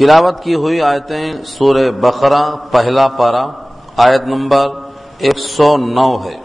تلاوت کی ہوئی آیتیں سورہ بقرہ، پہلا پارا آیت نمبر ایک سو نو ہے۔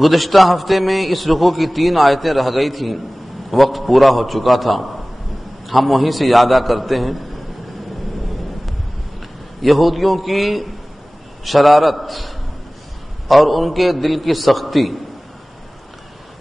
گزشتہ ہفتے میں اس رخو کی تین آیتیں رہ گئی تھیں۔ وقت پورا ہو چکا تھا۔ ہم وہیں سے یادہ کرتے ہیں۔ یہودیوں کی شرارت اور ان کے دل کی سختی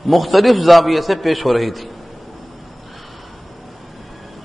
مختلف زاویے سے پیش ہو رہی تھی۔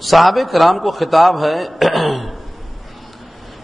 صحابہ کرام کو خطاب ہے،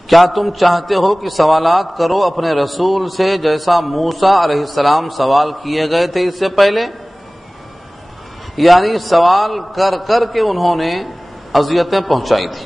کیا تم چاہتے ہو کہ سوالات کرو اپنے رسول سے جیسا موسا علیہ السلام سوال کیے گئے تھے اس سے پہلے؟ یعنی سوال کر کر کے انہوں نے اذیتیں پہنچائی تھی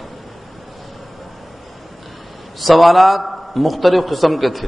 سوالات مختلف قسم کے تھے۔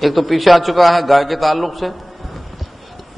ایک تو پیچھے آ چکا ہے گائے کے تعلق سے۔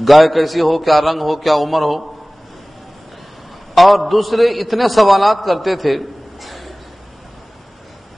گائے کیسی ہو، کیا رنگ ہو، کیا عمر ہو؟ اور دوسرے اتنے سوالات کرتے تھے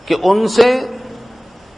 کہ ان سے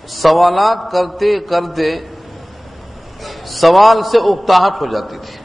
سوالات کرتے کرتے سوال سے اکتاہٹ ہو جاتی تھی،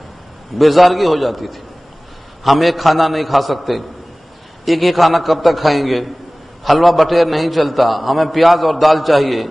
بیزارگی ہو جاتی تھی۔ ہم ایک کھانا نہیں کھا سکتے، ایک ہی کھانا کب تک کھائیں گے؟ حلوہ بٹیر نہیں چلتا، ہمیں پیاز اور دال چاہیے۔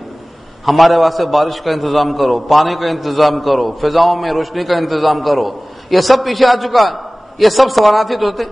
ہمارے واسطے بارش کا انتظام کرو، پانی کا انتظام کرو، فضاؤں میں روشنی کا انتظام کرو۔ یہ سب پیچھے آ چکا ہے، یہ سب سوالات ہی تو ہوتے۔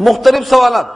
مختلف سوالات۔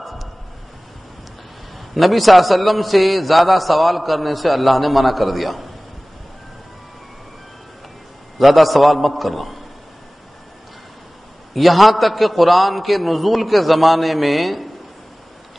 نبی صلی اللہ علیہ وسلم سے زیادہ سوال کرنے سے اللہ نے منع کر دیا۔ زیادہ سوال مت کرنا۔ یہاں تک کہ قرآن کے نزول کے زمانے میں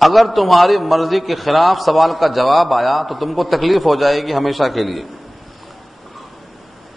اگر تمہاری مرضی کے خلاف سوال کا جواب آیا تو تم کو تکلیف ہو جائے گی ہمیشہ کے لیے۔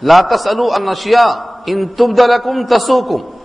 لا تسلو انشیا ان تبدلکم تسوکم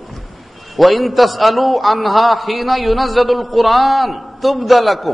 وہ ان تسلو انہا حین یونزد القرآن تبدلکم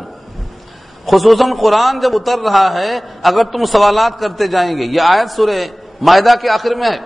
خصوصاً قرآن جب اتر رہا ہے، اگر تم سوالات کرتے جائیں گے، یہ آیت سورہ معدہ کے آخر میں ہے،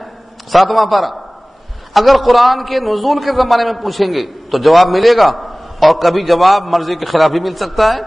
ساتواں پارا اگر قرآن کے نزول کے زمانے میں پوچھیں گے، تو جواب ملے گا، اور کبھی جواب مرضی کے خلاف بھی مل سکتا ہے۔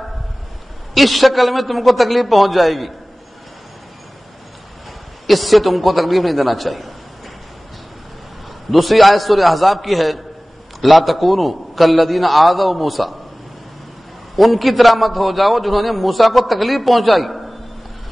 اس شکل میں تم کو تکلیف پہنچ جائے گی۔ اس سے تم کو تکلیف نہیں دینا چاہیے۔ دوسری آیت سورہ احزاب کی ہے لا تکون کل لدین و موسا ان کی طرح مت ہو جاؤ جنہوں نے موسا کو تکلیف پہنچائی۔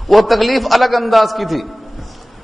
وہ تکلیف الگ انداز کی تھی۔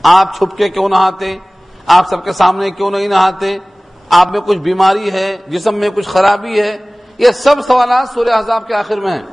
آپ چھپ کے کیوں نہاتے؟ آپ سب کے سامنے کیوں نہیں نہاتے؟ آپ میں کچھ بیماری ہے، جسم میں کچھ خرابی ہے۔ یہ سب سوالات سورہ حذاب کے آخر میں ہیں۔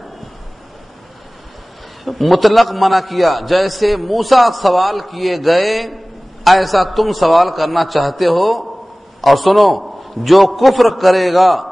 مطلق منع کیا۔ جیسے موسا سوال کیے گئے، ایسا تم سوال کرنا چاہتے ہو۔ اور سنو جو کفر کرے گا،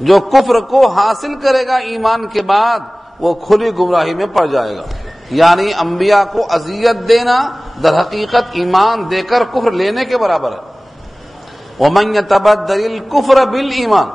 جو کفر کو حاصل کرے گا ایمان کے بعد، وہ کھلی گمراہی میں پڑ جائے گا۔ یعنی انبیاء کو اذیت دینا، در حقیقت ایمان دے کر کفر لینے کے برابر ہے۔ وہ من کفر بل ایمان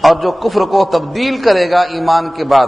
اور جو کفر کو تبدیل کرے گا ایمان کے بعد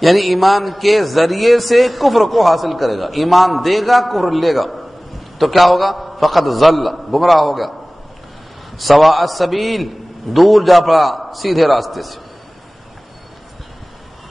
یعنی ایمان کے ذریعے سے کفر کو حاصل کرے گا۔ ایمان دے گا، کفر لے گا۔ تو کیا ہوگا؟ فقط ذل۔ گمراہ ہوگا سوا سبیل، دور جا پڑا سیدھے راستے سے۔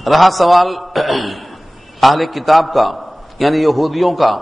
رہا سوال اہل کتاب کا یعنی یہودیوں کا۔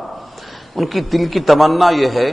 ان کی دل کی تمنا یہ ہے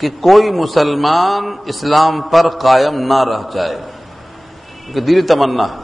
کہ کوئی مسلمان اسلام پر قائم نہ رہ جائے۔ کہ دلی تمنا ہے۔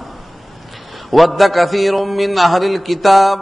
ود کثیر من اہل کتاب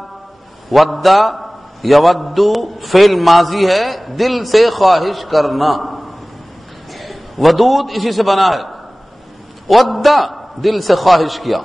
ودا یودو فیل ماضی ہے، دل سے خواہش کرنا۔ ودود اسی سے بنا ہے۔ ودا دل سے خواہش کیا۔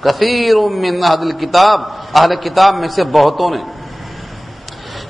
کثیر من اہل کتاب اہل کتاب میں سے بہتوں نے۔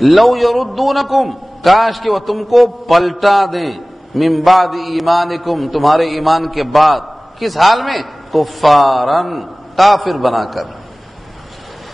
لو یردونکم، کاش کہ وہ تم کو پلٹا دیں۔ من بعد ایمانکم، تمہارے ایمان کے بعد۔ کس حال میں؟ کفارن، کافر بنا کر۔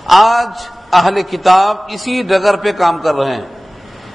آج اہل کتاب اسی ڈگر پہ کام کر رہے ہیں۔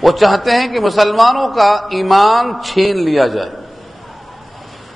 وہ چاہتے ہیں کہ مسلمانوں کا ایمان چھین لیا جائے۔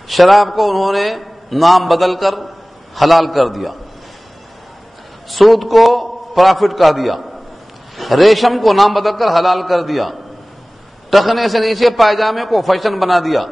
شراب کو انہوں نے نام بدل کر حلال کر دیا۔ سود کو پرافٹ کہہ دیا۔ ریشم کو نام بدل کر حلال کر دیا۔ ٹخنے سے نیچے پائجامے کو فیشن بنا دیا۔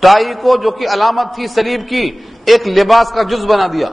ٹائی کو جو کہ علامت تھی، سلیب کی، ایک لباس کا جز بنا دیا۔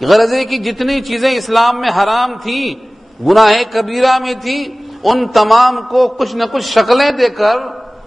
غرضے کی جتنی چیزیں اسلام میں حرام تھی گناہ کبیرہ میں تھی ان تمام کو کچھ نہ کچھ شکلیں دے کر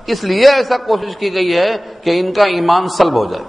اس لیے ایسا کوشش کی گئی ہے کہ ان کا ایمان سلب ہو جائے۔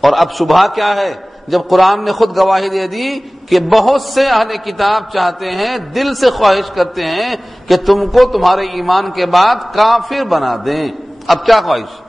اور اب صبح کیا ہے؟ جب قرآن نے خود گواہی دے دی کہ بہت سے اہل کتاب چاہتے ہیں، دل سے خواہش کرتے ہیں کہ تم کو تمہارے ایمان کے بعد کافر بنا دیں۔ اب کیا خواہش؟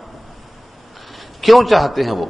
کیوں چاہتے ہیں وہ؟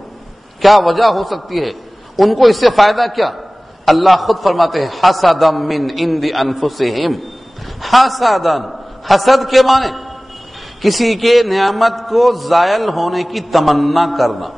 کیا وجہ ہو سکتی ہے؟ ان کو اس سے فائدہ کیا؟ اللہ خود فرماتے ہیں حسدم من اند انفسہم۔ حسدن حسد کے معنی؟ کسی کے نعمت کو زائل ہونے کی تمنا کرنا۔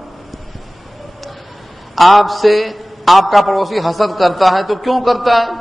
آپ سے آپ کا پڑوسی حسد کرتا ہے تو کیوں کرتا ہے؟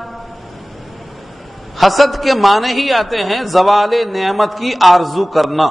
حسد کے معنی ہی آتے ہیں زوال نعمت کی آرزو کرنا۔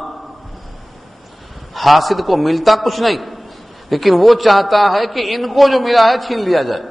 حاسد کو ملتا کچھ نہیں، لیکن وہ چاہتا ہے کہ ان کو جو ملا ہے چھین لیا جائے۔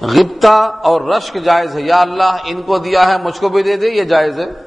غبتا اور رشک جائز ہے، یا اللہ ان کو دیا ہے، مجھ کو بھی دے دے، یہ جائز ہے۔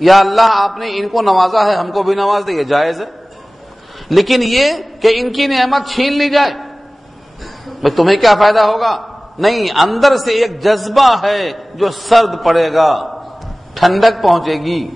یا اللہ آپ نے ان کو نوازا ہے، ہم کو بھی نواز دے، یہ جائز ہے۔ لیکن یہ کہ ان کی نعمت چھین لی جائے میں تمہیں کیا فائدہ ہوگا؟ نہیں، اندر سے ایک جذبہ ہے جو سرد پڑے گا، ٹھنڈک پہنچے گی۔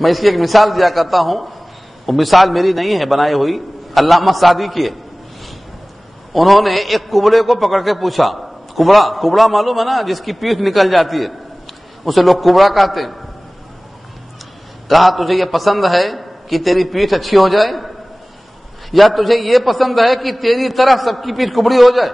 میں اس کی ایک مثال دیا کرتا ہوں۔ وہ مثال میری نہیں ہے، بنائی ہوئی۔ علامہ سادی کی ہے۔ انہوں نے ایک کبڑے کو پکڑ کے پوچھا، کبڑا کبڑا معلوم ہے نا، جس کی پیٹھ نکل جاتی ہے، اسے لوگ کبڑا کہتے ہیں۔ کہا تجھے یہ پسند ہے کہ تیری پیٹھ اچھی ہو جائے؟ یا تجھے یہ پسند ہے کہ تیری طرح سب کی پیٹھ کبڑی ہو جائے؟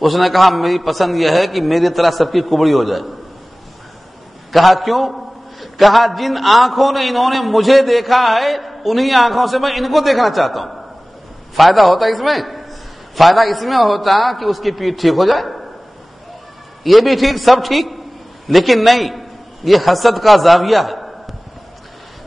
اس نے کہا، میری پسند یہ ہے کہ میری طرح سب کی کبڑی ہو جائے۔ کہا کیوں؟ کہا، جن آنکھوں نے انہوں نے مجھے دیکھا ہے، انہی آنکھوں سے میں ان کو دیکھنا چاہتا ہوں۔ فائدہ ہوتا اس میں؟ فائدہ اس میں ہوتا کہ اس کی پیٹھ ٹھیک ہو جائے۔ یہ بھی ٹھیک، سب ٹھیک، لیکن نہیں، یہ حسد کا زاویہ ہے۔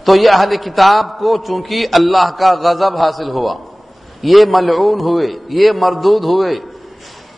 تو یہ اہل کتاب کو چونکہ اللہ کا غضب حاصل ہوا، یہ ملعون ہوئے، یہ مردود ہوئے،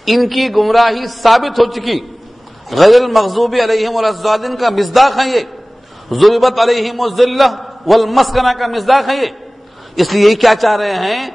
ان کی گمراہی ثابت ہو چکی۔ غیر المغضوب علیہم والازوادن کا مزداق ہے یہ، ضربت علیہم الزلہ والمسکنہ کا مزداق ہے یہ۔ اس لیے یہ کیا چاہ رہے ہیں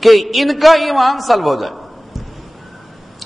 کہ ان کا ایمان سلب ہو جائے۔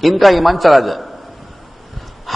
ان کا ایمان چلا جائے۔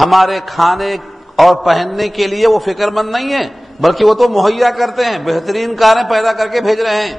ہمارے کھانے اور پہننے کے لیے وہ فکر مند نہیں ہے بلکہ وہ تو مہیا کرتے ہیں، بہترین کاریں پیدا کر کے بھیج رہے ہیں۔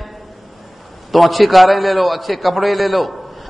تو اچھی کاریں لے لو، اچھے کپڑے لے لو،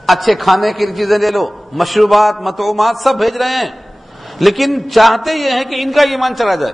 اچھے کھانے کی چیزیں لے لو، مشروبات متعومات سب بھیج رہے ہیں۔ لیکن چاہتے یہ ہیں کہ ان کا ایمان چلا جائے۔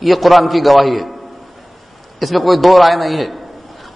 یہ قرآن کی گواہی ہے۔ اس میں کوئی دو رائے نہیں ہے۔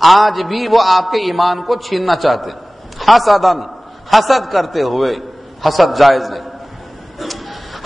آج بھی وہ آپ کے ایمان کو چھیننا چاہتے حسدن حسد کرتے ہوئے، حسد جائز نہیں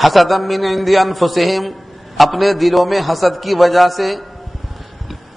حسدم من عند انفسہم اپنے دلوں میں حسد کی وجہ سے۔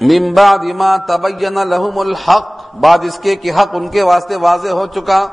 ممبا دما تبین لہم الحق، بعد اس کے کہ حق ان کے واسطے واضح ہو چکا۔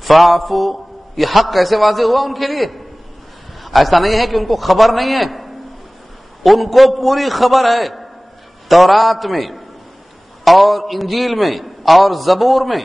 فافو یہ حق کیسے واضح ہوا ان کے لیے؟ ایسا نہیں ہے کہ ان کو خبر نہیں ہے۔ ان کو پوری خبر ہے۔ تورات میں اور انجیل میں اور زبور میں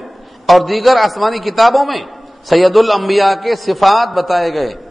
اور دیگر آسمانی کتابوں میں سید الانبیاء کے صفات بتائے گئے۔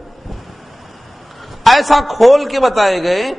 ایسا کھول کے بتائے گئے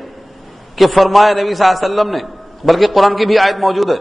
کہ فرمایا نبی صلی اللہ علیہ وسلم نے، بلکہ قرآن کی بھی آیت موجود ہے،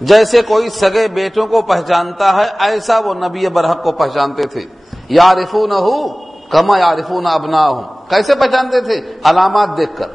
جیسے کوئی سگے بیٹوں کو پہچانتا ہے، ایسا وہ نبی برحق کو پہچانتے تھے۔ یارفون ہو کما یارفون ابنا ہوں کیسے پہچانتے تھے؟ علامات دیکھ کر۔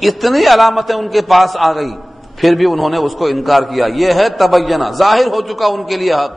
اتنی علامتیں ان کے پاس آ گئی پھر بھی انہوں نے اس کو انکار کیا۔ یہ ہے تبینہ، ظاہر ہو چکا ان کے لیے حق۔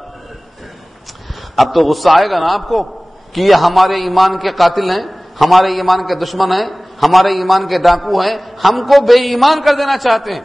اب تو غصہ آئے گا نا آپ کو؟ کہ یہ ہمارے ایمان کے قاتل ہیں، ہمارے ایمان کے دشمن ہیں، ہمارے ایمان کے ڈاکو ہیں، ہم کو بے ایمان کر دینا چاہتے ہیں۔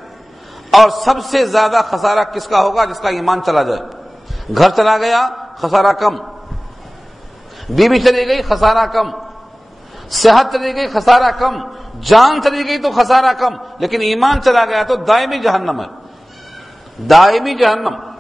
اور سب سے زیادہ خسارہ کس کا ہوگا جس کا ایمان چلا جائے؟ گھر چلا گیا، خسارہ کم۔ بیوی چلی گئی، خسارہ کم۔ صحت چلی گئی، خسارہ کم۔ جان چلی گئی تو خسارہ کم، لیکن ایمان چلا گیا تو دائمی جہنم ہے۔ دائمی جہنم۔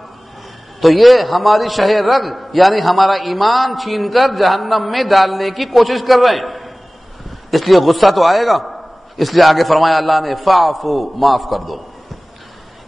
تو یہ ہماری شہ رگ یعنی ہمارا ایمان چھین کر جہنم میں ڈالنے کی کوشش کر رہے ہیں۔ اس لیے غصہ تو آئے گا۔ اس لیے آگے فرمایا اللہ نے فافو معاف کر دو۔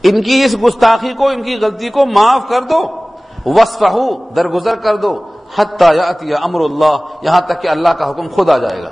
ان کی اس گستاخی کو، ان کی غلطی کو معاف کر دو۔ وسفہ درگزر کر دو۔ حتی امر اللہ، یہاں تک کہ اللہ کا حکم خود آ جائے گا۔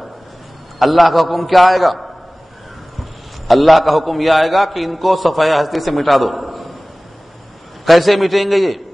اللہ کا حکم کیا آئے گا؟ اللہ کا حکم یہ آئے گا کہ ان کو صفائی ہستی سے مٹا دو۔ کیسے مٹیں گے یہ؟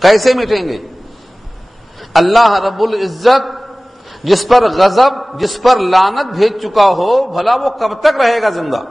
کیسے مٹیں گے؟ اللہ رب العزت جس پر غضب، جس پر لانت بھیج چکا ہو، بھلا وہ کب تک رہے گا زندہ؟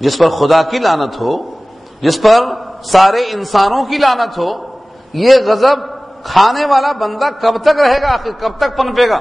جس پر خدا کی لانت ہو، جس پر سارے انسانوں کی لانت ہو، یہ غضب کھانے والا بندہ کب تک رہے گا؟ آخر کب تک پنپے گا؟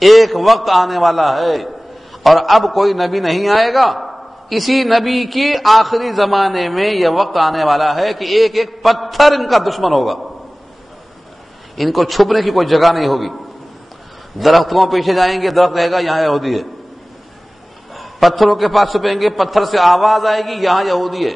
ایک وقت آنے والا ہے اور اب کوئی نبی نہیں آئے گا اسی نبی کی آخری زمانے میں یہ وقت آنے والا ہے کہ ایک ایک پتھر ان کا دشمن ہوگا۔ ان کو چھپنے کی کوئی جگہ نہیں ہوگی۔ درختوں پیچھے جائیں گے، درخت رہے گا، یہاں یہودی ہے۔ پتھروں کے پاس چھپیں گے، پتھر سے آواز آئے گی، یہاں یہودی ہے۔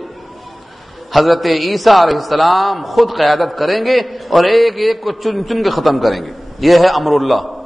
حضرت عیسیٰ علیہ السلام خود قیادت کریں گے اور ایک ایک کو چن چن کے ختم کریں گے۔ یہ ہے امر اللہ۔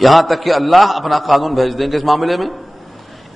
یہاں تک کہ اللہ اپنا قانون بھیج دیں گے اس معاملے میں۔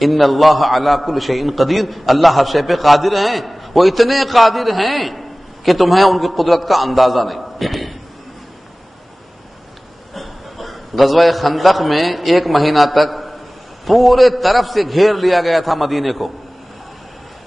ان اللہ علا کل شعین قدیر، اللہ ہر شے پہ قادر ہیں۔ وہ اتنے قادر ہیں کہ تمہیں ان کی قدرت کا اندازہ نہیں۔ غزوہ خندق میں ایک مہینہ تک پورے طرف سے گھیر لیا گیا تھا مدینے کو۔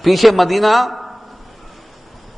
پیچھے مدینہ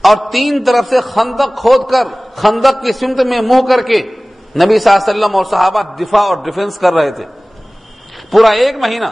اور تین طرف سے خندق کھود کر، خندق کی سمت میں منہ کر کے نبی صلی اللہ علیہ وسلم اور صحابہ دفاع اور ڈیفنس کر رہے تھے۔ پورا ایک مہینہ۔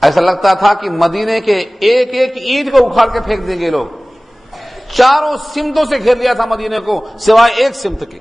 ایسا لگتا تھا کہ مدینے کے ایک ایک اینٹ کو اکھاڑ کے پھینک دیں گے لوگ۔ چاروں سمتوں سے گھیر لیا تھا مدینے کو، سوائے ایک سمت کے۔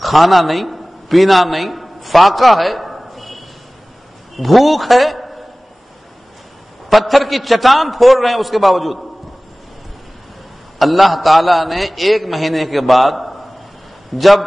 کھانا نہیں، پینا نہیں، فاقہ ہے، بھوک ہے، پتھر کی چٹان پھوڑ رہے ہیں اس کے باوجود۔ اللہ تعالی نے ایک مہینے کے بعد جب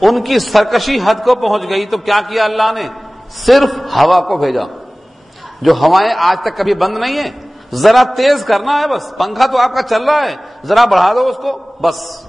ان کی سرکشی حد کو پہنچ گئی تو کیا کیا اللہ نے؟ صرف ہوا کو بھیجا۔ جو ہوائیں آج تک کبھی بند نہیں ہیں، ذرا تیز کرنا ہے بس۔ پنکھا تو آپ کا چل رہا ہے، ذرا بڑھا دو اس کو، بس۔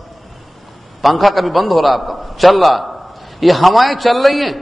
پنکھا کبھی بند ہو رہا آپ کا، چل رہا ہے۔ یہ ہوائیں چل رہی ہیں،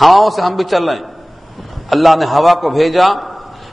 ہواؤں سے ہم بھی چل رہے ہیں۔ اللہ نے ہوا کو بھیجا،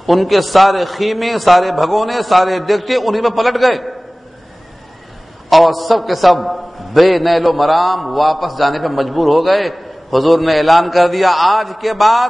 ان کے سارے خیمے، سارے بھگونے، سارے دیکھتے انہیں میں پلٹ گئے۔ اور سب کے سب بے نیل و مرام واپس جانے پہ مجبور ہو گئے۔ حضور نے اعلان کر دیا، آج کے بعد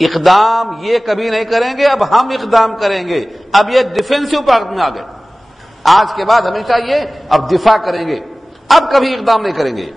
اقدام یہ کبھی نہیں کریں گے، اب ہم اقدام کریں گے۔ اب یہ ڈیفینسو پارٹ میں آ گئے۔ آج کے بعد ہمیشہ یہ اب دفاع کریں گے۔ اب کبھی اقدام نہیں کریں گے۔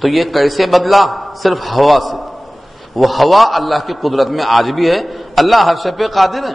تو یہ کیسے بدلا؟ صرف ہوا سے۔ وہ ہوا اللہ کی قدرت میں آج بھی ہے۔ اللہ ہر شے پہ قادر ہے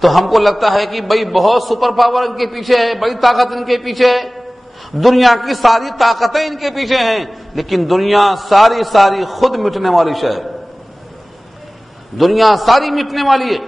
تو ہم کو لگتا ہے کہ بھائی بہت سپر پاور ان کے پیچھے ہے، بڑی طاقت ان کے پیچھے ہے۔ دنیا کی ساری طاقتیں ان کے پیچھے ہیں، لیکن دنیا ساری ساری خود مٹنے والی شہ دنیا ساری مٹنے والی ہے۔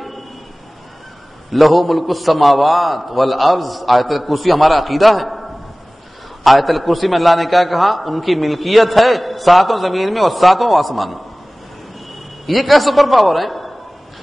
لہو ملک السماوات والارض، آیت الکرسی ہمارا عقیدہ ہے۔ آیت الکرسی میں اللہ نے کیا کہا، ان کی ملکیت ہے ساتوں زمین میں اور ساتوں آسمان میں۔ یہ کیا سپر پاور ہے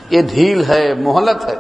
یہ ڈھیل ہے، مہلت ہے۔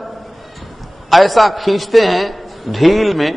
ایسا کھینچتے ہیں ڈھیل میں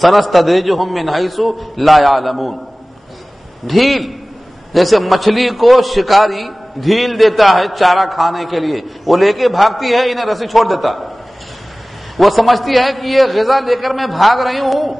سنست دے جو لا لمون ڈھیل، جیسے مچھلی کو شکاری ڈھیل دیتا ہے چارہ کھانے کے لیے، وہ لے کے بھاگتی ہے، انہیں رسی چھوڑ دیتا۔ وہ سمجھتی ہے کہ یہ غذا لے کر میں بھاگ رہی ہوں۔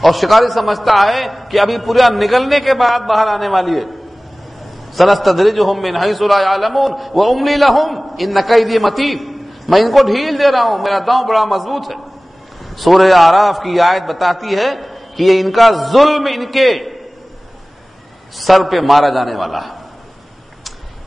اور شکاری سمجھتا ہے کہ ابھی پورا نگلنے کے بعد باہر آنے والی ہے۔ سنست جو ہم میں لمون وہ املی لہم ان نقی متی میں ان کو ڈھیل دے رہا ہوں، میرا داؤں بڑا مضبوط ہے۔ سورہ آراف کی آیت بتاتی ہے کہ یہ ان کا ظلم ان کے سر پہ مارا جانے والا ہے۔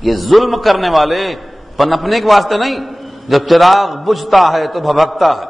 یہ ظلم کرنے والے پنپنے کے واسطے نہیں، جب چراغ بجھتا ہے تو بھبکتا ہے،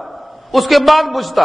اس کے بعد بجھتا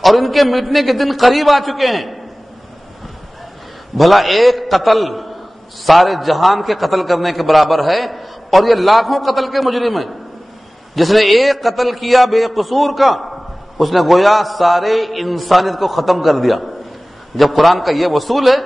اور ان کے مٹنے کے دن قریب آ چکے ہیں۔ بھلا ایک قتل سارے جہان کے قتل کرنے کے برابر ہے اور یہ لاکھوں قتل کے مجرم ہیں۔ جس نے ایک قتل کیا بے قصور کا اس نے گویا سارے انسانیت کو ختم کر دیا۔ جب قرآن کا یہ وصول ہے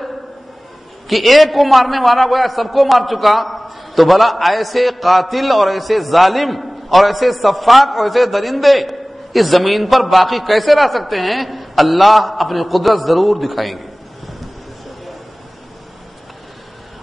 کہ ایک کو مارنے والا گویا سب کو مار چکا، تو بھلا ایسے قاتل اور ایسے ظالم اور ایسے صفاق اور ایسے درندے اس زمین پر باقی کیسے رہ سکتے ہیں؟ اللہ اپنی قدرت ضرور دکھائیں گے۔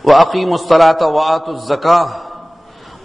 وہ عقیم الصلاط وعت الزکا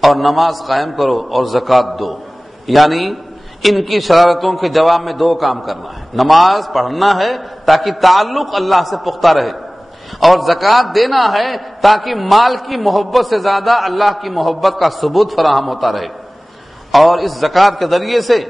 اور نماز قائم کرو اور زکوٰۃ دو۔ یعنی ان کی شرارتوں کے جواب میں دو کام کرنا ہے۔ نماز پڑھنا ہے تاکہ تعلق اللہ سے پختہ رہے۔ اور زکوٰۃ دینا ہے تاکہ مال کی محبت سے زیادہ اللہ کی محبت کا ثبوت فراہم ہوتا رہے۔ اور اس زکوٰۃ کے ذریعے سے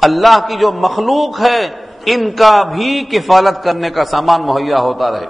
اللہ کی جو مخلوق ہے، ان کا بھی کفالت کرنے کا سامان مہیا ہوتا رہے۔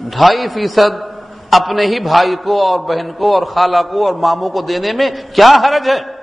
ڈھائی فیصد اپنے ہی بھائی کو اور بہن کو اور خالہ کو اور ماموں کو دینے میں کیا حرج ہے؟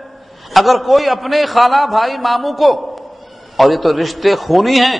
اگر کوئی اپنے خالہ بھائی ماموں کو اور یہ تو رشتے خونی ہیں،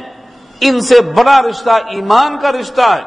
ان سے بڑا رشتہ، ایمان کا رشتہ ہے۔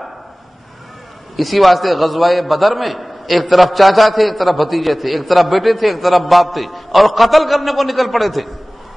اسی واسطے غزوہ بدر میں ایک طرف چاچا تھے، ایک طرف بھتیجے تھے، ایک طرف بیٹے تھے، ایک طرف باپ تھے اور قتل کرنے کو نکل پڑے تھے۔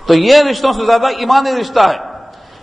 تو یہ رشتوں سے زیادہ ایمانی رشتہ ہے۔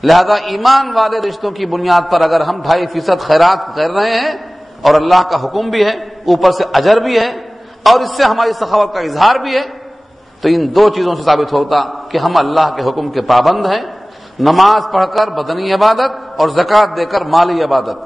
لہذا ایمان والے رشتوں کی بنیاد پر اگر ہم ڈھائی فیصد خیرات کر رہے ہیں اور اللہ کا حکم بھی ہے، اوپر سے اجر بھی ہے اور اس سے ہماری سخاوت کا اظہار بھی ہے تو ان دو چیزوں سے ثابت ہوتا کہ ہم اللہ کے حکم کے پابند ہیں۔ نماز پڑھ کر بدنی عبادت اور زکات دے کر مالی عبادت۔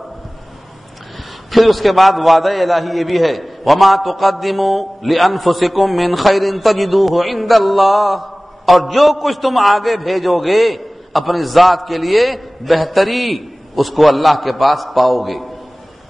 پھر اس کے بعد وعدہ الہی یہ بھی ہے، وما تقدموا لانفسکم من خیر تجدوه عند اللہ اور جو کچھ تم آگے بھیجو گے اپنی ذات کے لیے بہتری اس کو اللہ کے پاس پاؤ گے۔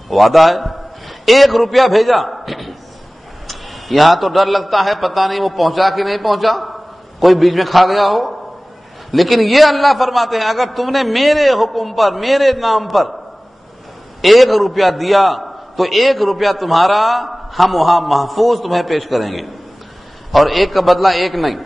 وعدہ ہے، ایک روپیہ بھیجا۔ یہاں تو ڈر لگتا ہے، پتہ نہیں وہ پہنچا کہ نہیں پہنچا، کوئی بیچ میں کھا گیا ہو۔ لیکن یہ اللہ فرماتے ہیں، اگر تم نے میرے حکم پر، میرے نام پر ایک روپیہ دیا، تو ایک روپیہ تمہارا ہم وہاں محفوظ تمہیں پیش کریں گے۔ اور ایک کا بدلہ ایک نہیں،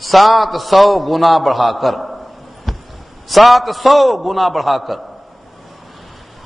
سات سو گنا بڑھا کر، سات سو گنا بڑھا کر۔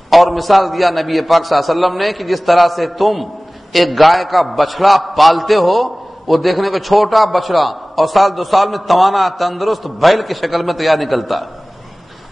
اور مثال دیا نبی پاک صلی اللہ علیہ وسلم نے کہ جس طرح سے تم ایک گائے کا بچڑا پالتے ہو، وہ دیکھنے کو چھوٹا بچڑا اور سال دو سال میں توانا تندرست بیل کی شکل میں تیار نکلتا ہے۔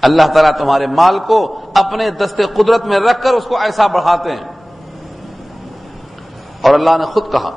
اللہ تعالیٰ تمہارے مال کو اپنے دستے قدرت میں رکھ کر اس کو ایسا بڑھاتے ہیں۔ اور اللہ نے خود کہا،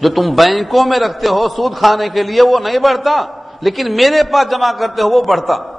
جو تم بینکوں میں رکھتے ہو سود کھانے کے لیے وہ نہیں بڑھتا، لیکن میرے پاس جمع کرتے ہو وہ بڑھتا۔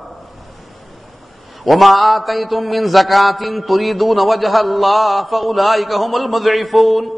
وما آتيتم من زكاة تريدون وجه الله فأولئك هم المضعفون.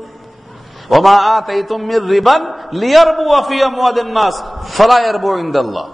وما آتيتم من ربا ليربوا في أموال الناس فلا يربوا عند الله.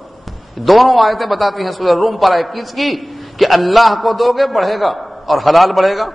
دونوں آیتیں بتاتی ہیں سورہ روم پر اکیس کی کہ اللہ کو دو گے بڑھے گا اور حلال بڑھے گا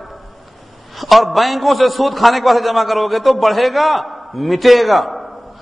اور بینکوں سے سود کھانے کے بعد جمع کرو گے تو بڑھے گا، مٹے گا،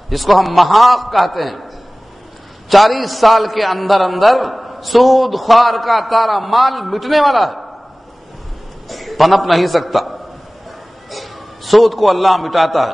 جس کو ہم محاق کہتے ہیں۔ چالیس سال کے اندر اندر سود، خوار کا تارا مال مٹنے والا ہے۔ پنپ نہیں سکتا۔ سود کو اللہ مٹاتا ہے۔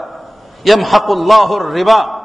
یم حق اللہ الربا۔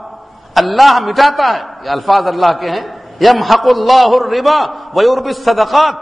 اللہ مٹاتا ہے۔ یہ الفاظ اللہ کے ہیں۔ یم حق اللہ الربا ویورب صدقات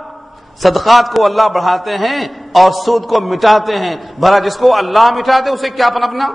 صدقات کو اللہ بڑھاتے ہیں اور سود کو مٹاتے ہیں۔ بھلا جس کو اللہ مٹاتے، اسے کیا پنپنا؟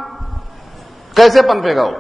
کیسے پنپے گا وہ؟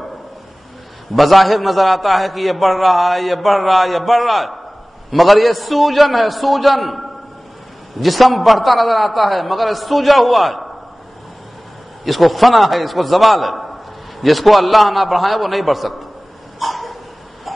بظاہر نظر آتا ہے کہ یہ بڑھ رہا ہے، یہ بڑھ رہا ہے، یہ بڑھ رہا ہے۔ مگر یہ سوجن ہے، سوجن۔ جسم بڑھتا نظر آتا ہے، مگر سوجا ہوا ہے۔ اس کو فنا ہے، اس کو زوال ہے۔ جس کو اللہ نہ بڑھائے وہ نہیں بڑھ سکتا۔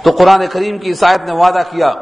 تو قرآن کریم کی عیسائیت نے وعدہ کیا،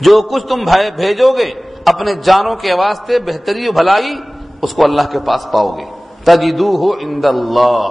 جو کچھ تم بھیجو گے، اپنے جانوں کے واسطے بہتری بھلائی اس کو اللہ کے پاس پاؤ گے۔ تجدو ہو اند اللہ۔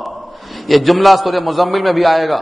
یہ جملہ سورہ مزمل میں بھی آئے گا۔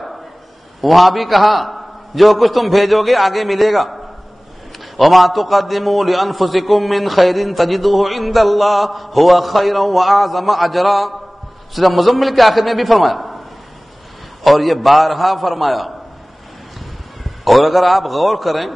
وہاں بھی کہا جو کچھ تم بھیجو گے آگے ملے گا۔ وما تقدموا لانفسكم من خير تجدوه عند الله هو خيرا واعظم اجرا سورہ مزمل کے آخر میں بھی فرمایا۔ اور یہ بارہا فرمایا۔ اور اگر آپ غور کریں،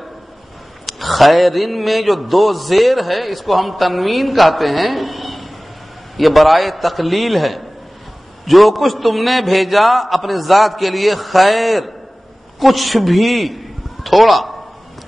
خیرن میں جو دو زیر ہے، اس کو ہم تنوین کہتے ہیں، یہ برائے تقلیل ہے۔ جو کچھ تم نے بھیجا اپنے ذات کے لیے خیر کچھ بھی تھوڑا،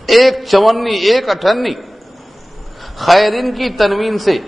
ایک چونی ایک اٹھنی خیرین کی تنوین سے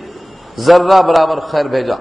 ذرہ برابر خیر بھیجا۔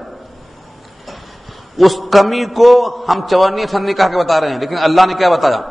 اس کمی کو ہم چونی اٹھنی کہا کے بتا رہے ہیں، لیکن اللہ نے کیا بتایا؟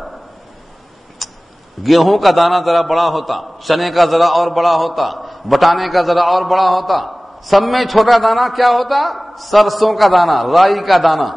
گیہوں کا دانا ذرا بڑا ہوتا، چنے کا ذرا اور بڑا ہوتا، بٹانے کا ذرا اور بڑا ہوتا۔ سب میں چھوٹا دانا کیا ہوتا؟ سرسوں کا دانا، رائی کا دانا۔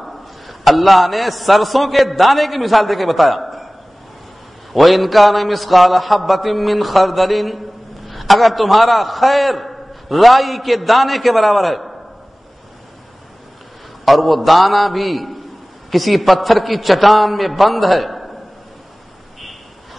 اللہ نے سرسوں کے دانے کی مثال دے کے بتایا۔ وہ ان کا نام من خردلین اگر تمہارا خیر رائی کے دانے کے برابر ہے، اور وہ دانا بھی کسی پتھر کی چٹان میں بند ہے،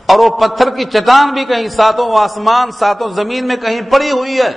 اور وہ پتھر کی چٹان بھی کہیں ساتوں آسمان، ساتوں زمین میں کہیں پڑی ہوئی ہے،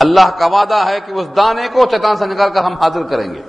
اللہ کا وعدہ ہے کہ اس دانے کو چٹان سے نکال کر ہم حاضر کریں گے۔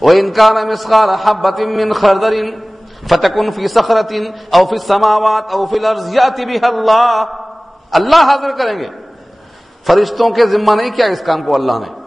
وہ ان کا نام من خردرین فتکن فی سخرتن او فی السماوات او فی الارض، یاتی بھی اللہ۔ اللہ حاضر کریں گے۔ فرشتوں کے ذمہ نہیں کیا اس کام کو اللہ نے۔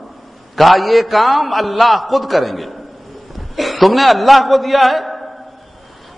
کہا یہ کام اللہ خود کریں گے۔ تم نے اللہ کو دیا ہے۔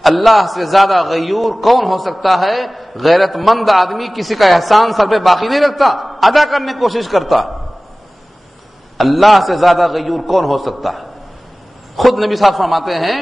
اللہ سے زیادہ غیور کون ہو سکتا ہے؟ غیرت مند آدمی کسی کا احسان سر پہ باقی نہیں رکھتا، ادا کرنے کی کوشش کرتا۔ اللہ سے زیادہ غیور کون ہو سکتا ہے؟ خود نبی صاحب فرماتے ہیں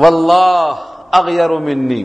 واللہ اغیر منی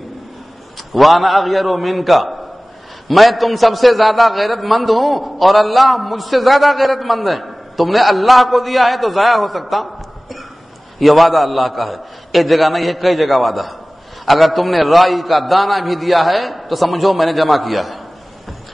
وانا اغیر من کا میں تم سب سے زیادہ غیرت مند ہوں اور اللہ مجھ سے زیادہ غیرت مند ہے تم نے اللہ کو دیا ہے تو ضائع ہو سکتا یہ وعدہ اللہ کا ہے ایک جگہ نہیں ہے، کئی جگہ وعدہ ہے۔ اگر تم نے رائی کا دانا بھی دیا ہے تو سمجھو میں نے جمع کیا ہے۔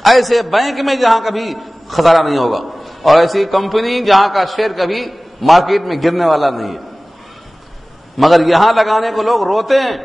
ایسے بینک میں جہاں کبھی خسارہ نہیں ہوگا اور ایسی کمپنی جہاں کا شیئر کبھی مارکیٹ میں گرنے والا نہیں ہے۔ مگر یہاں لگانے کو لوگ روتے ہیں۔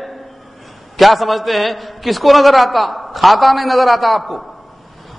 کیا سمجھتے ہیں؟ کس کو نظر آتا؟ کھاتا نہیں نظر آتا آپ کو۔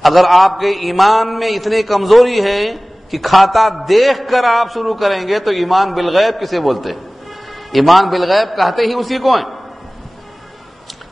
اگر آپ کے ایمان میں اتنی کمزوری ہے کہ کھاتا دیکھ کر آپ شروع کریں گے تو ایمان بالغیب کسے بولتے ہیں؟ ایمان بالغیب کہتے ہی اسی کو ہیں۔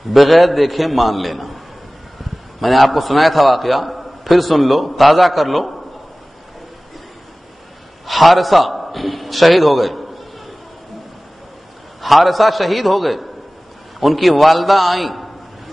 بغیر دیکھے مان لینا۔ میں نے آپ کو سنایا تھا واقعہ۔ پھر سن لو، تازہ کر لو۔ ہارسا شہید ہو گئے۔ ہارسا شہید ہو گئے۔ ان کی والدہ آئیں۔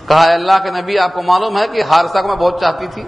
کہا اللہ کے نبی، آپ کو معلوم ہے کہ ہارسا کو میں بہت چاہتی تھی۔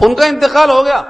ان کا انتقال ہو گیا۔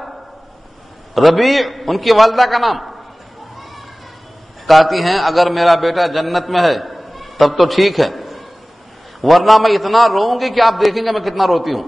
ربیع، ان کی والدہ کا نام۔ کہتی ہیں، اگر میرا بیٹا جنت میں ہے، تب تو ٹھیک ہے۔ ورنہ میں اتنا روؤں گی کہ آپ دیکھیں گے میں کتنا روتی ہوں۔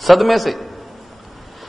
صدمے سے۔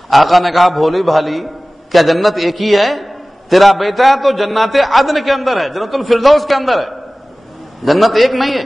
آقا نے کہا، بھولی بھالی، کیا جنت ایک ہی ہے؟ تیرا بیٹا ہے تو جنت عدن کے اندر ہے، جنت الفردوس کے اندر ہے۔ جنت ایک نہیں ہے۔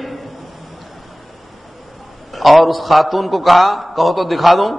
اور اس خاتون کو کہا، کہو تو دکھا دوں۔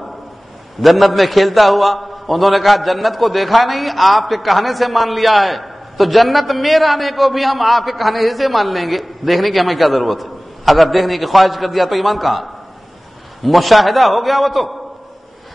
جنت میں کھیلتا ہوا، انہوں نے کہا، جنت کو دیکھا نہیں، آپ کے کہنے سے مان لیا ہے۔ تو جنت میں رہنے کو بھی ہم آپ کے کہنے سے مان لیں گے۔ دیکھنے کی ہمیں کیا ضرورت ہے؟ اگر دیکھنے کی خواہش کر دیا تو ایمان کہاں؟ مشاہدہ ہو گیا وہ تو۔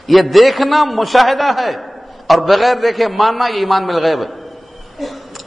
یہ دیکھنا مشاہدہ ہے۔ اور بغیر دیکھے ماننا یہ ایمان مل گئے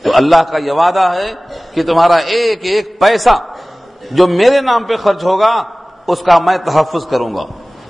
تو اللہ کا یہ وعدہ ہے کہ تمہارا ایک ایک پیسہ جو میرے نام پہ خرچ ہوگا، اس کا میں تحفظ کروں گا۔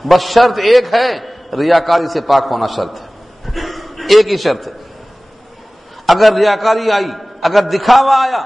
بس شرط ایک ہے، ریاکاری سے پاک ہونا شرط ہے۔ ایک ہی شرط ہے۔ اگر ریاکاری آئی، اگر دکھاوا آیا،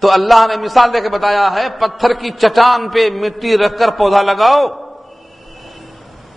تو اللہ نے مثال دے کے بتایا ہے، پتھر کی چٹان پہ مٹی رکھ کر پودا لگاؤ،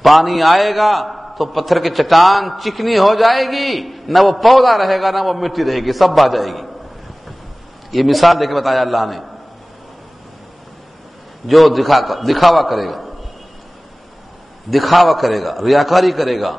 پانی آئے گا تو پتھر کی چٹان چکنی ہو جائے گی، نہ وہ پودا رہے گا، نہ وہ مٹی رہے گی، سب بہ جائے گی۔ یہ مثال دے کے بتایا اللہ نے۔ جو دکھا دکھاوا کرے گا۔ دکھاوا کرے گا، ریاکاری کرے گا۔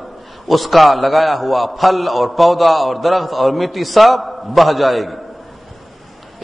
اس کا لگایا ہوا پھل اور پودا اور درخت اور مٹی سب بہ جائے گی۔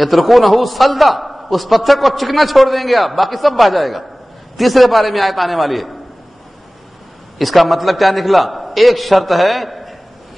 اترکون ہو سلدا، اس پتھر کو چکنا چھوڑ دیں گے آپ، باقی سب بہ جائے گا۔ تیسرے بارے میں آیت آنے والی ہے۔ اس کا مطلب کیا نکلا؟ ایک شرط ہے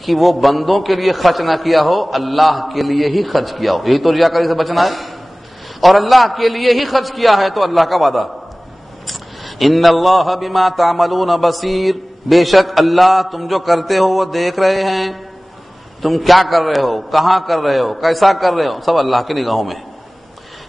کہ وہ بندوں کے لیے خرچ نہ کیا ہو، اللہ کے لیے ہی خرچ کیا ہو۔ یہی تو ریاکاری سے بچنا ہے۔ اور اللہ کے لیے ہی خرچ کیا ہے تو اللہ کا وعدہ۔ ان اللہ بما تعملون بصیر۔ بے شک اللہ تم جو کرتے ہو وہ دیکھ رہے ہیں۔ تم کیا کر رہے ہو؟ کہاں کر رہے ہو؟ کیسا کر رہے ہو؟ سب اللہ کی نگاہوں میں۔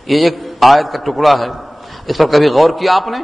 یہ ایک آیت کا ٹکڑا ہے۔ اس پر کبھی غور کیا آپ نے؟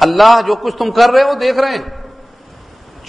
اللہ جو کچھ تم کر رہے ہو دیکھ رہے ہیں۔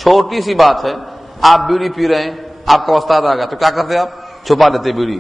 چھوٹی سی بات ہے، آپ بیڑی پی رہے ہیں، آپ کا استاد آ گیا، تو کیا کرتے آپ؟ چھپا دیتے بیڑی۔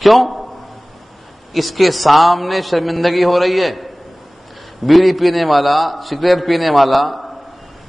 کیوں؟ اس کے سامنے شرمندگی ہو رہی ہے۔ بیڑی پینے والا، سگریٹ پینے والا،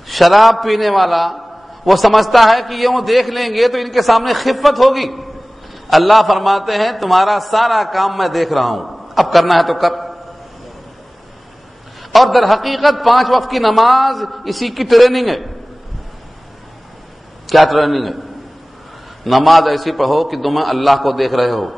شراب پینے والا، وہ سمجھتا ہے کہ یہ وہ دیکھ لیں گے تو ان کے سامنے خفت ہوگی۔ اللہ فرماتے ہیں، تمہارا سارا کام میں دیکھ رہا ہوں۔ اب کرنا ہے تو کر۔ اور در حقیقت پانچ وقت کی نماز اسی کی ٹریننگ ہے۔ کیا ٹریننگ ہے؟ نماز ایسی پڑھو کہ تمہیں اللہ کو دیکھ رہے ہو۔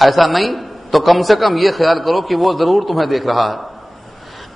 ایسا نہیں، تو کم سے کم یہ خیال کرو کہ وہ ضرور تمہیں دیکھ رہا ہے۔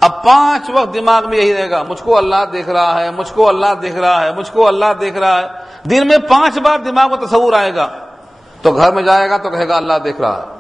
اب پانچ وقت دماغ میں یہی رہے گا، مجھ کو اللہ دیکھ رہا ہے، مجھ کو اللہ دیکھ رہا ہے، مجھ کو اللہ دیکھ رہا ہے۔ دن میں پانچ بار دماغ میں تصور آئے گا۔ تو گھر میں جائے گا تو کہے گا اللہ دیکھ رہا ہے۔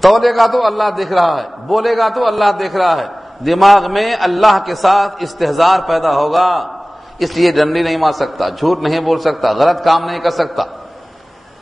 تولے گا تو اللہ دیکھ رہا ہے، بولے گا تو اللہ دیکھ رہا ہے۔ دماغ میں اللہ کے ساتھ استحزار پیدا ہوگا۔ اس لیے ڈنڈی نہیں مار سکتا، جھوٹ نہیں بول سکتا، غلط کام نہیں کر سکتا۔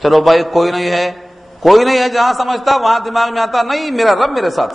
چلو بھائی، کوئی نہیں ہے، کوئی نہیں ہے جہاں سمجھتا، وہاں دماغ میں آتا، نہیں، میرا رب میرے ساتھ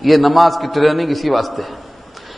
یہ نماز کی ٹریننگ اسی واسطے ہے۔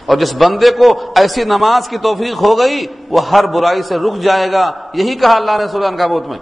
اور جس بندے کو ایسی نماز کی توفیق ہو گئی، وہ ہر برائی سے رک جائے گا۔ یہی کہا اللہ نے سلان کا بوت میں۔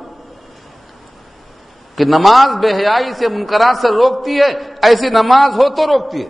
کہ نماز بے حیائی سے منقرات سے روکتی ہے، ایسی نماز ہو تو روکتی ہے۔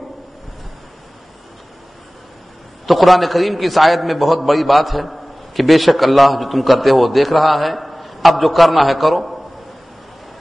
تو قرآن کریم کی شاید میں بہت بڑی بات ہے کہ بے شک اللہ جو تم کرتے ہو دیکھ رہا ہے۔ اب جو کرنا ہے کرو۔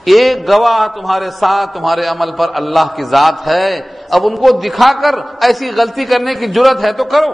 ایک گواہ تمہارے ساتھ، تمہارے عمل پر اللہ کی ذات ہے۔ اب ان کو دکھا کر ایسی غلطی کرنے کی ضرورت ہے تو کرو۔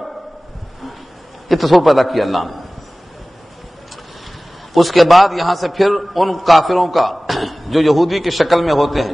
یہ تصور پیدا کیا اللہ نے۔ اس کے بعد یہاں سے پھر ان کافروں کا جو یہودی کی شکل میں ہوتے ہیں،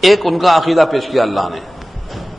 ایک ان کا عقیدہ پیش کیا اللہ نے۔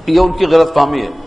یہ ان کی غلط فہمی ہے۔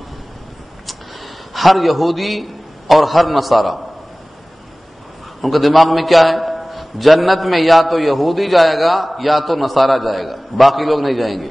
ہر یہودی اور ہر نصارہ۔ ان کے دماغ میں کیا ہے؟ جنت میں یا تو یہودی جائے گا یا تو نصارہ جائے گا، باقی لوگ نہیں جائیں گے۔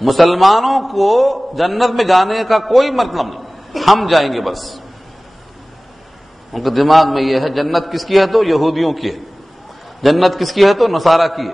مسلمانوں کو جنت میں جانے کا کوئی مطلب نہیں، ہم جائیں گے بس۔ ان کے دماغ میں یہ ہے، جنت کس کی ہے تو؟ یہودیوں کی ہے۔ جنت کس کی ہے تو؟ نصارہ کی ہے۔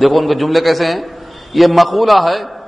دیکھو ان کے جملے کیسے ہیں۔ یہ مقولہ ہے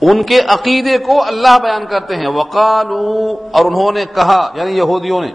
ان کے عقیدے کو اللہ بیان کرتے ہیں۔ وقالو، اور انہوں نے کہا یعنی یہودیوں نے،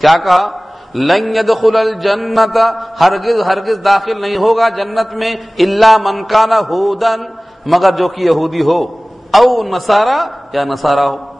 کیا کہا؟ لن يدخل الجنت، ہرگز ہرگز داخل نہیں ہوگا جنت میں اللہ منکانا ہودن، مگر جو کہ یہودی ہو، او نصارا، یا نصارا ہو۔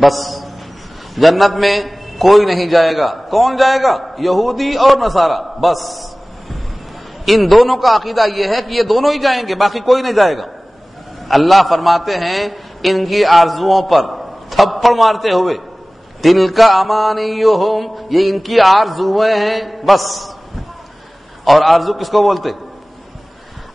بس، جنت میں کوئی نہیں جائے گا۔ کون جائے گا؟ یہودی اور نصارا۔ بس۔ ان دونوں کا عقیدہ یہ ہے کہ یہ دونوں ہی جائیں گے، باقی کوئی نہیں جائے گا۔ اللہ فرماتے ہیں ان کی آرزوؤں پر تھپڑ مارتے ہوئے دل کا امان یہ ان کی آرزویں ہیں، بس۔ اور آرزو کس کو بولتے؟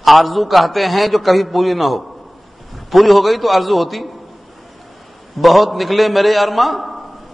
آرزو کہتے ہیں جو کبھی پوری نہ ہو۔ پوری ہو گئی تو آرزو ہوتی۔ بہت نکلے میرے ارمان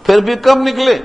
پھر بھی کم نکلے۔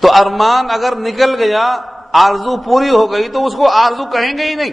تو ارمان اگر نکل گیا، آرزو پوری ہو گئی تو اس کو آرزو کہیں گے ہی نہیں۔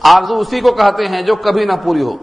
آرزو اسی کو کہتے ہیں جو کبھی نہ پوری ہو۔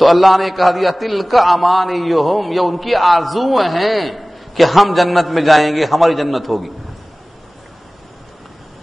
تو اللہ نے کہا دیا تل کا امان یہ ان کی آرزو ہیں کہ ہم جنت میں جائیں گے، ہماری جنت ہوگی۔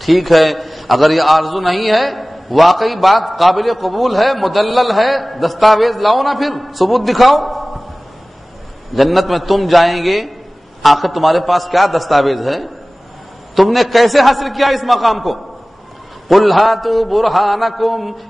ٹھیک ہے، اگر یہ آرزو نہیں ہے، واقعی بات قابل قبول ہے، مدلل ہے، دستاویز لاؤ نا پھر، ثبوت دکھاؤ۔ جنت میں تم جائیں گے، آخر تمہارے پاس کیا دستاویز ہے؟ تم نے کیسے حاصل کیا اس مقام کو؟ کلہا تو برہان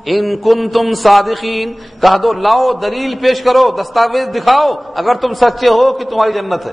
ان کن تم صادقین۔ کہہ دو، لاؤ، دلیل پیش کرو، دستاویز دکھاؤ، اگر تم سچے ہو کہ تمہاری جنت ہے۔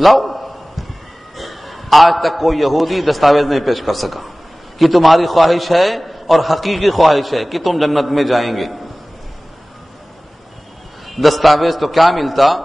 لاؤ۔ آج تک کوئی یہودی دستاویز نہیں پیش کر سکا کہ تمہاری خواہش ہے اور حقیقی خواہش ہے کہ تم جنت میں جائیں گے۔ دستاویز تو کیا ملتا؟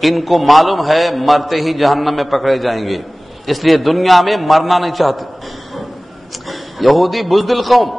ان کو معلوم ہے مرتے ہی جہنم میں پکڑے جائیں گے، اس لیے دنیا میں مرنا نہیں چاہتے۔ یہودی بزدل قوم،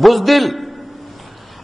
بزدل۔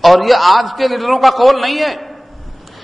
اور یہ آج کے لیڈروں کا قول نہیں ہے۔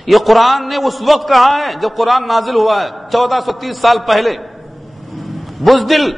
یہ قرآن نے اس وقت کہا ہے جب قرآن نازل ہوا ہے، چودہ سو تیس سال پہلے۔ بزدل۔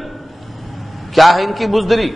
کیا ہے ان کی بزدلی؟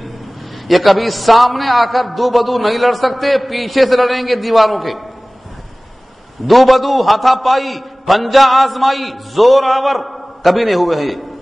یہ کبھی سامنے آ کر دو بدو نہیں لڑ سکتے، پیچھے سے لڑیں گے دیواروں کے۔ دو بدو ہاتھا پائی پنجا آزمائی، زور آور، کبھی نہیں ہوئے ہیں یہ۔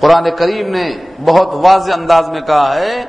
قرآن کریم نے بہت واضح انداز میں کہا ہے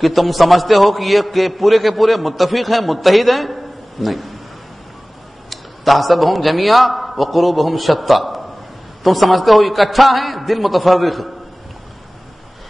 کہ تم سمجھتے ہو کہ یہ پورے کے پورے متفق ہیں، متحد ہیں؟ نہیں۔ تحسب ہوں جمیا و قروب ہوں شتا۔ تم سمجھتے ہو اکٹھا ہیں، دل متفرق۔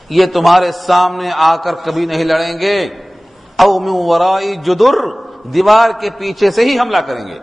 یہ تمہارے سامنے آ کر کبھی نہیں لڑیں گے۔ او ورائی جدر، دیوار کے پیچھے سے ہی حملہ کریں گے۔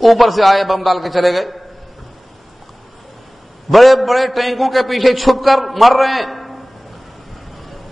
اوپر سے آئے بم ڈال کے چلے گئے۔ بڑے بڑے ٹینکوں کے پیچھے چھپ کر مر رہے ہیں۔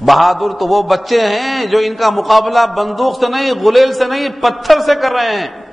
بہادر تو وہ بچے ہیں جو ان کا مقابلہ بندوق سے نہیں گلیل سے نہیں، پتھر سے کر رہے ہیں۔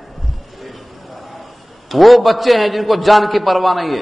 وہ بچے ہیں جن کو جان کی پرواہ نہیں ہے۔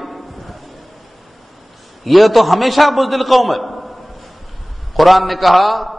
یہ تو ہمیشہ بزدل قوم ہے۔ قرآن نے کہا،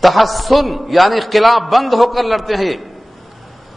تحسن یعنی قلعہ بند ہو کر لڑتے ہیں۔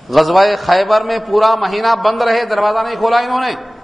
غزوہ خیبر میں پورا مہینہ بند رہے، دروازہ نہیں کھولا انہوں نے۔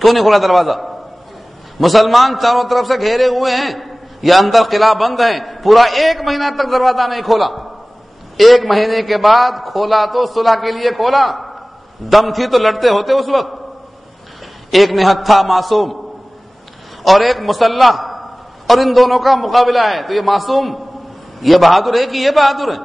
کیوں نہیں کھولا دروازہ؟ مسلمان چاروں طرف سے گھیرے ہوئے ہیں یا اندر قلعہ بند ہیں، پورا ایک مہینہ تک دروازہ نہیں کھولا۔ ایک مہینے کے بعد کھولا تو صلح کے لیے کھولا۔ دم تھی تو لڑتے ہوتے اس وقت۔ ایک نہت تھا معصوم اور ایک مسلح اور ان دونوں کا مقابلہ ہے۔ تو یہ معصوم، یہ بہادر ہے کہ یہ بہادر ہے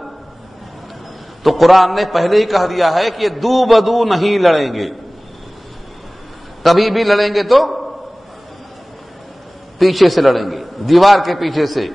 تو قرآن نے پہلے ہی کہہ دیا ہے کہ یہ دو بدو نہیں لڑیں گے۔ کبھی بھی لڑیں گے تو پیچھے سے لڑیں گے، دیوار کے پیچھے سے۔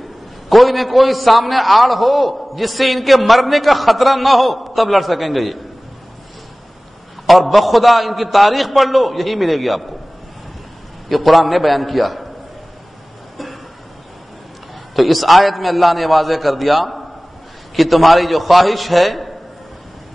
کوئی نہ کوئی سامنے آڑ ہو جس سے ان کے مرنے کا خطرہ نہ ہو، تب لڑ سکیں گے یہ۔ اور بخدا ان کی تاریخ پڑھ لو، یہی ملے گی آپ کو۔ یہ قرآن نے بیان کیا ہے۔ تو اس آیت میں اللہ نے واضح کر دیا کہ تمہاری جو خواہش ہے،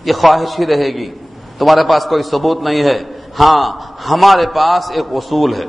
یہ خواہش ہی رہے گی۔ تمہارے پاس کوئی ثبوت نہیں ہے۔ ہاں ہمارے پاس ایک اصول ہے۔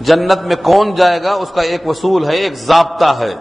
جنت میں کون جائے گا؟ اس کا ایک وصول ہے، ایک ضابطہ ہے۔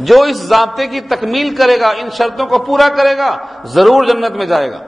جو اس ضابطے کی تکمیل کرے گا، ان شرطوں کو پورا کرے گا، ضرور جنت میں جائے گا۔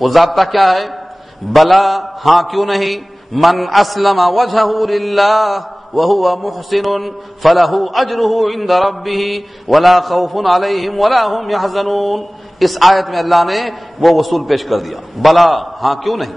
وہ ضابطہ کیا ہے؟ بلا ہاں کیوں نہیں؟ من اسلم وجہ وهو محسن فله اجره عند ربه ولا خوف عليهم ولا هم يحزنون۔ اس آیت میں اللہ نے وہ وصول پیش کر دیا۔ بلا ہاں کیوں نہیں؟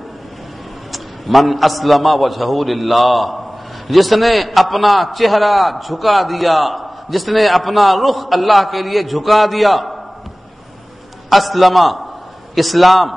من اسلم وجہ للہ۔ جس نے اپنا چہرہ جھکا دیا، جس نے اپنا رخ اللہ کے لیے جھکا دیا۔ اسلم، اسلام۔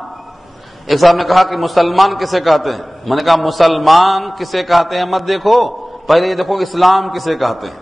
ایک صاحب نے کہا کہ مسلمان کسے کہتے ہیں؟ میں نے کہا مسلمان کسے کہتے ہیں؟ مت دیکھو۔ پہلے یہ دیکھو اسلام کسے کہتے ہیں؟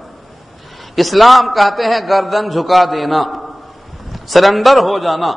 اسلام کہتے ہیں گردن جھکا دینا، سرنڈر ہو جانا،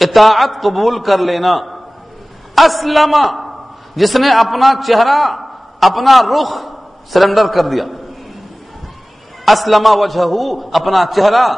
اطاعت قبول کر لینا۔ اسلم، جس نے اپنا چہرہ، اپنا رخ سرنڈر کر دیا۔ اسلم وجہ اپنا چہرہ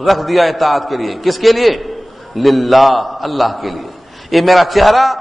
رکھ دیا اطاعت کے لیے۔ کس کے لیے؟ للہ، اللہ کے لیے۔ یہ میرا چہرہ،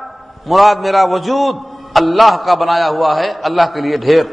مراد میرا وجود اللہ کا بنایا ہوا ہے، اللہ کے لیے ڈھیر۔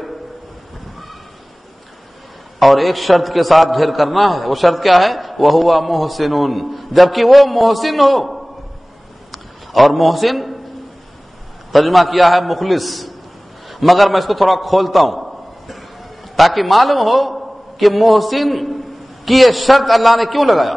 اور ایک شرط کے ساتھ ڈھیر کرنا ہے۔ وہ شرط کیا ہے؟ وہ ہوا محسن۔ جبکہ وہ محسن ہو۔ اور محسن ترجمہ کیا ہے؟ مخلص۔ مگر میں اس کو تھوڑا کھولتا ہوں۔ تاکہ معلوم ہو کہ محسن کی یہ شرط اللہ نے کیوں لگایا۔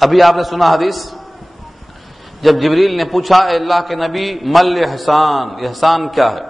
ابھی آپ نے سنا حدیث۔ جب جبریل نے پوچھا، اے اللہ کے نبی، مل احسان احسان کیا ہے؟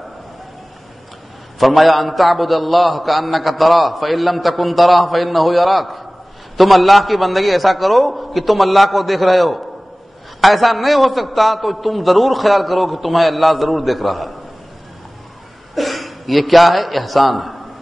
فرمایا انتعبد اللہ کا ان کا ترا فعلم تکن ترا فعل ہو یا تم اللہ کی بندگی ایسا کرو کہ تم اللہ کو دیکھ رہے ہو۔ ایسا نہیں ہو سکتا تو تم ضرور خیال کرو کہ تمہیں اللہ ضرور دیکھ رہا ہے۔ یہ کیا ہے؟ احسان ہے۔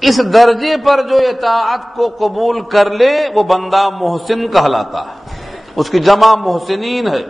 اس درجے پر جو اطاعت کو قبول کر لے، وہ بندہ محسن کہلاتا ہے۔ اس کی جمع محسنین ہے۔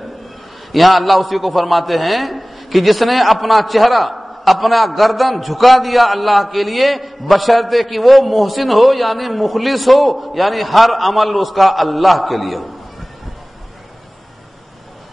یہاں اللہ اسی کو فرماتے ہیں کہ جس نے اپنا چہرہ اپنا گردن جھکا دیا اللہ کے لیے، بشرطے کہ وہ محسن ہو یعنی مخلص ہو یعنی ہر عمل اس کا اللہ کے لیے ہو۔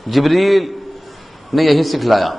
جبریل نے یہی سکھلایا۔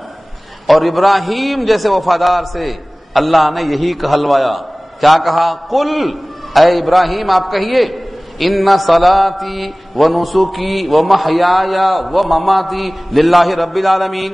اور ابراہیم جیسے وفادار سے اللہ نے یہی کہلوایا۔ کیا کہا؟ کل اے ابراہیم، آپ کہیے، ان سلاتی و نسخی و محیا و مماتی للہ رب العالمین۔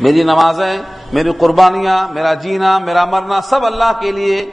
میری نمازیں میری قربانیاں، میرا جینا، میرا مرنا، سب اللہ کے لیے۔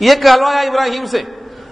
یہ کہلوایا ابراہیم سے۔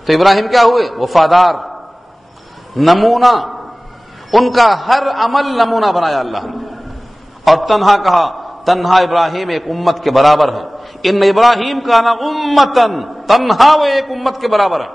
تو ابراہیم کیا ہوئے؟ وفادار۔ نمونہ۔ ان کا ہر عمل نمونہ بنایا اللہ نے۔ اور تنہا کہا، تنہا ابراہیم ایک امت کے برابر ہے۔ ان ابراہیم کا نا امتن۔ تنہا وہ ایک امت کے برابر ہے۔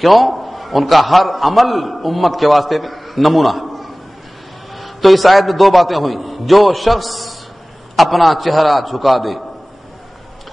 کیوں؟ ان کا ہر عمل امت کے واسطے نمونہ ہے۔ تو اس آیت میں دو باتیں ہوئی جو شخص اپنا چہرہ جھکا دے،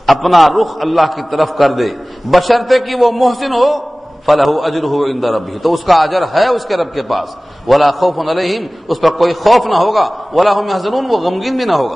اپنا رخ اللہ کی طرف کر دے۔ بشرطے کی وہ محسن ہو فلاح اجر ہو اندر ربی۔ تو اس کا اجر ہے اس کے رب کے پاس۔ ولا خوف علیہم، اس پر کوئی خوف نہ ہوگا۔ ولا حضرون وہ غمگین بھی نہ ہوگا۔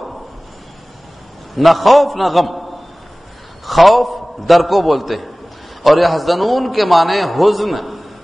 نہ خوف، نہ غم۔ خوف ڈر کو بولتے ہیں۔ اور یہ حزنون کے معنی حزن،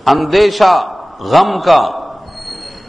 اندیشہ، غم کا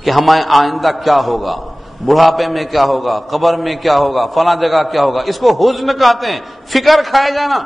کہ ہمیں آئندہ کیا ہوگا۔ بڑھاپے میں کیا ہوگا؟ قبر میں کیا ہوگا؟ فلاں جگہ کیا ہوگا؟ اس کو حزن کہتے ہیں۔ فکر کھائے جانا۔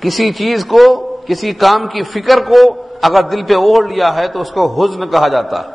کسی چیز کو، کسی کام کی فکر کو اگر دل پہ اوڑھ لیا ہے تو اس کو حزن کہا جاتا ہے۔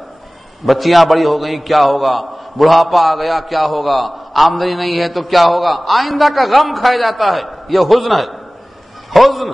بچیاں بڑی ہو گئی کیا ہوگا؟ بڑھاپا آ گیا، کیا ہوگا؟ آمدنی نہیں ہے تو کیا ہوگا؟ آئندہ کا غم کھایا جاتا ہے۔ یہ حزن ہے۔ حزن۔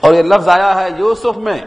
اور یہ لفظ آیا ہے یوسف میں۔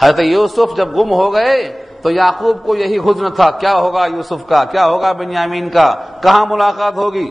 حضرت یوسف جب گم ہو گئے تو یعقوب کو یہی حزن تھا، کیا ہوگا یوسف کا؟ کیا ہوگا بنیامین کا؟ کہاں ملاقات ہوگی؟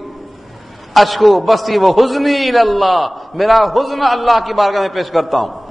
اشکو بسی وہ حزنی اللہ میرا حزن اللہ کی بارگاہ میں پیش کرتا ہوں۔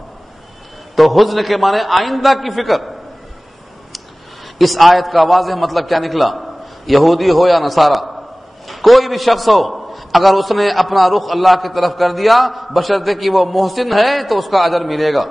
تو حزن کے معنی آئندہ کی فکر۔ اس آیت کا واضح مطلب کیا نکلا؟ یہودی ہو یا نصارہ، کوئی بھی شخص ہو، اگر اس نے اپنا رخ اللہ کی طرف کر دیا، بشرطے کہ وہ محسن ہے، تو اس کا اجر ملے گا۔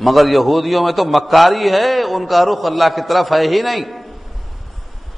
مگر یہودیوں میں تو مکاری ہے، ان کا رخ اللہ کی طرف ہے ہی نہیں۔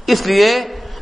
اس لیے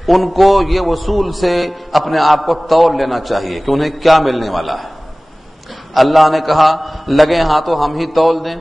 ان کو یہ وصول سے اپنے آپ کو تول لینا چاہیے کہ انہیں کیا ملنے والا ہے۔ اللہ نے کہا، لگے ہاں تو ہم ہی تول دیں۔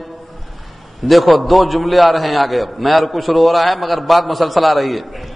دیکھو، دو جملے آ رہے ہیں آگے۔ اب نیا رکو شروع ہو رہا ہے، مگر بات مسلسل آ رہی ہے۔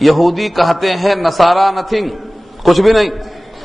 یہودی کہتے ہیں نسارا نتھنگ کچھ بھی نہیں۔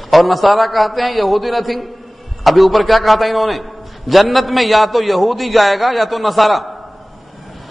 اور نسارا کہتے ہیں یہودی نتھنگ ابھی اوپر کیا کہا تھا انہوں نے؟ جنت میں یا تو یہودی جائے گا یا تو نسارا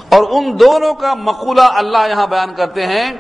اور ان دونوں کا مقولہ اللہ یہاں بیان کرتے ہیں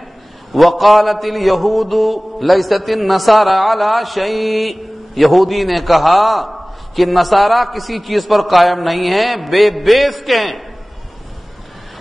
وکالت یہود لست نسارا شعی یہودی نے کہا کہ نسارا کسی چیز پر قائم نہیں ہے بے بیس کے ہیں۔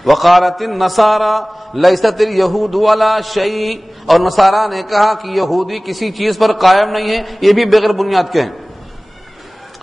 وقالت نسارا لست یہود والا شعی اور نسارا نے کہا کہ یہودی کسی چیز پر قائم نہیں ہے یہ بھی بغیر بنیاد کے ہیں۔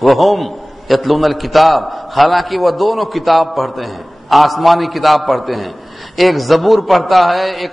وہ ہوم یتلون الکتاب حالانکہ وہ دونوں کتاب پڑھتے ہیں، آسمانی کتاب پڑھتے ہیں۔ ایک زبور پڑھتا ہے، ایک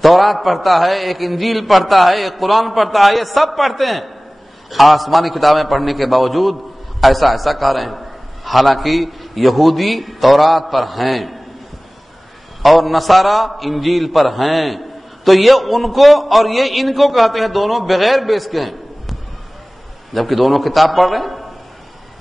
تورات پڑھتا ہے، ایک انجیل پڑھتا ہے، ایک قرآن پڑھتا ہے، یہ سب پڑھتے ہیں۔ آسمانی کتابیں پڑھنے کے باوجود ایسا ایسا کہہ رہے ہیں۔ حالانکہ یہودی تورات پر ہیں اور نصارہ انجیل پر ہیں۔ تو یہ ان کو اور یہ ان کو کہتے ہیں، دونوں بغیر بیس کے ہیں۔ جبکہ دونوں کتاب پڑھ رہے ہیں۔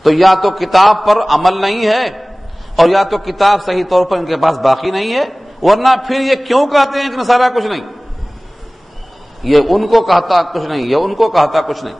تو یا تو کتاب پر عمل نہیں ہے اور یا تو کتاب صحیح طور پر ان کے پاس باقی نہیں ہے، ورنہ پھر یہ کیوں کہتے ہیں کہ نصارہ کچھ نہیں؟ یہ ان کو کہتا کچھ نہیں، یہ ان کو کہتا کچھ نہیں۔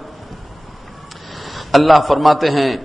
اللہ فرماتے ہیں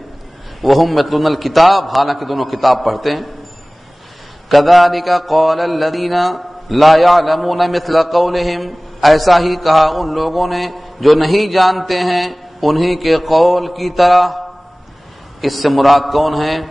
وہ متن الکتاب حالانکہ دونوں کتاب پڑھتے ہیں۔ کداری کا قول الدینہ لا يعلمون مثل قولهم۔ ایسا ہی کہا ان لوگوں نے جو نہیں جانتے ہیں، انہی کے قول کی طرح۔ اس سے مراد کون ہیں؟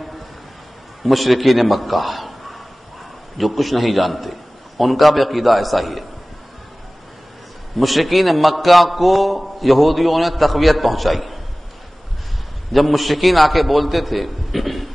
مشرقین مکہ، جو کچھ نہیں جانتے، ان کا بھی عقیدہ ایسا ہی ہے۔ مشرقین مکہ کو یہودیوں نے تقویت پہنچائی۔ جب مشرقین آ کے بولتے تھے،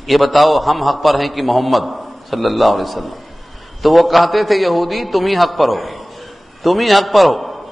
یہ بتاؤ ہم حق پر ہیں کہ محمد صلی اللہ علیہ وسلم؟ تو وہ کہتے تھے، یہودی تم ہی حق پر ہو۔ تم ہی حق پر ہو۔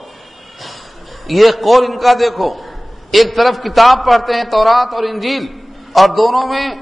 یہ قول ان کا دیکھو۔ ایک طرف کتاب پڑھتے ہیں تورات اور انجیل اور دونوں میں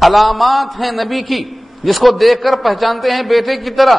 علامات ہیں نبی کی، جس کو دیکھ کر پہچانتے ہیں بیٹے کی طرح۔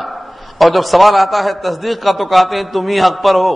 اور جب سوال آتا ہے تصدیق کا تو کہتے ہیں تم ہی حق پر ہو۔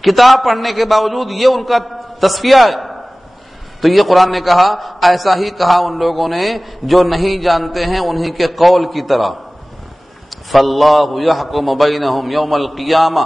کتاب پڑھنے کے باوجود یہ ان کا تصفیہ ہے۔ تو یہ قرآن نے کہا، ایسا ہی کہا ان لوگوں نے جو نہیں جانتے ہیں انہی کے قول کی طرح۔ فلاح يحكم بينهم يوم القيامه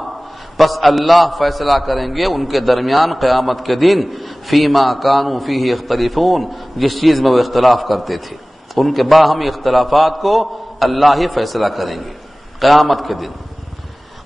پس اللہ فیصلہ کریں گے ان کے درمیان قیامت کے دن، فیما کانو فی اختلفون، جس چیز میں وہ اختلاف کرتے تھے۔ ان کے باہمی اختلافات کو اللہ ہی فیصلہ کریں گے۔ قیامت کے دن۔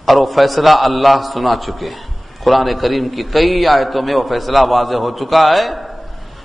اور وہ فیصلہ اللہ سنا چکے ہیں۔ قرآن کریم کی کئی آیتوں میں وہ فیصلہ واضح ہو چکا ہے۔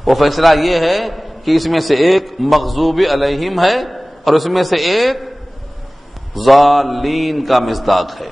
وہ فیصلہ یہ ہے کہ اس میں سے ایک مغزوب علیہم ہے اور اس میں سے ایک ظالین کا مزداق ہے۔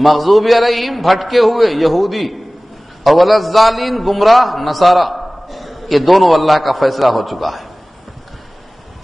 مغزوب علیہم، بھٹکے ہوئے یہودی، اور ولزالین گمراہ، نصارہ، یہ دونوں اللہ کا فیصلہ ہو چکا ہے۔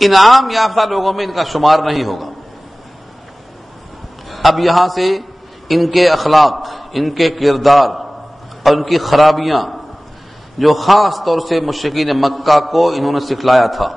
انعام یافتہ لوگوں میں ان کا شمار نہیں ہوگا۔ اب یہاں سے ان کے اخلاق، ان کے کردار اور ان کی خرابیاں، جو خاص طور سے مشکین مکہ کو انہوں نے سکھلایا تھا،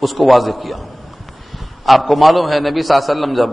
اس کو واضح کیا۔ آپ کو معلوم ہے، نبی صلی اللہ علیہ وسلم جب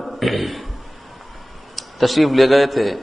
تشریف لے گئے تھے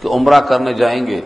کہ عمرہ کرنے جائیں گے۔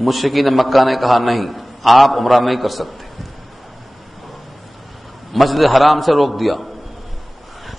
مشکین مکہ نے کہا نہیں، آپ عمرہ نہیں کر سکتے۔ مسجد حرام سے روک دیا۔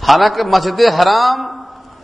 حالانکہ مسجد حرام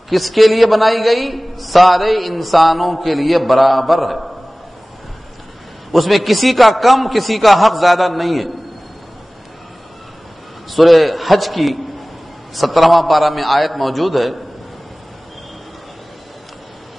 کس کے لیے بنائی گئی؟ سارے انسانوں کے لیے برابر ہے۔ اس میں کسی کا کم، کسی کا حق زیادہ نہیں ہے۔ سورہ حج کی سترہواں پارہ میں آیت موجود ہے۔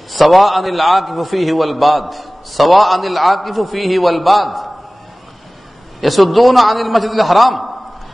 سوا انل عاقف فی والباد سوا انل عاقف فی والباد۔ یسدون عن المسجد الحرام۔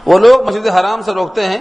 وہ لوگ مسجد حرام سے روکتے ہیں۔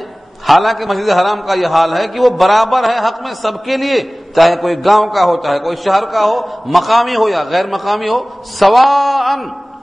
حالانکہ مسجد حرام کا یہ حال ہے کہ وہ برابر ہے حق میں سب کے لیے، چاہے کوئی گاؤں کا ہو، چاہے کوئی شہر کا ہو، مقامی ہو یا غیر مقامی ہو۔ سوا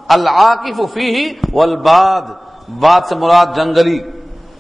العاقف فی والباد۔ باد سے مراد جنگلی،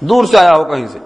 دور سے آیا ہو کہیں سے۔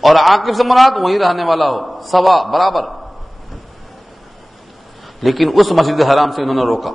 اور عاقف سے مراد وہی رہنے والا ہو۔ سوا برابر۔ لیکن اس مسجد حرام سے انہوں نے روکا۔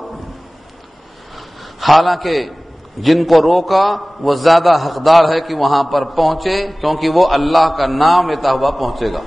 حالانکہ جن کو روکا، وہ زیادہ حقدار ہے کہ وہاں پر پہنچے، کیونکہ وہ اللہ کا نام لیتا ہوا پہنچے گا۔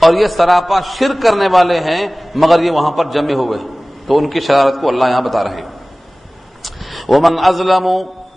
اور یہ سراپا شرک کرنے والے ہیں، مگر یہ وہاں پر جمے ہوئے۔ تو ان کی شرارت کو اللہ یہاں بتا رہے ہیں۔ ومن ازلم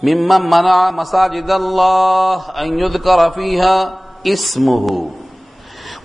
ممن منع مساجد اللہ ان يذكر فيها اسمه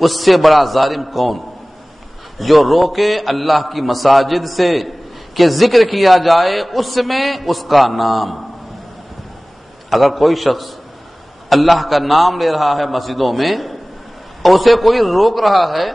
اس سے بڑا ظالم کون؟ جو روکے اللہ کی مساجد سے کہ ذکر کیا جائے، اس میں اس کا نام۔ اگر کوئی شخص اللہ کا نام لے رہا ہے مسجدوں میں اور اسے کوئی روک رہا ہے،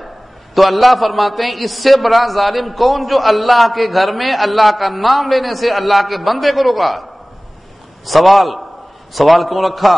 تو اللہ فرماتے ہیں، اس سے بڑا ظالم کون جو اللہ کے گھر میں اللہ کا نام لینے سے اللہ کے بندے کو روک رہا ہے سوال سوال کیوں رکھا؟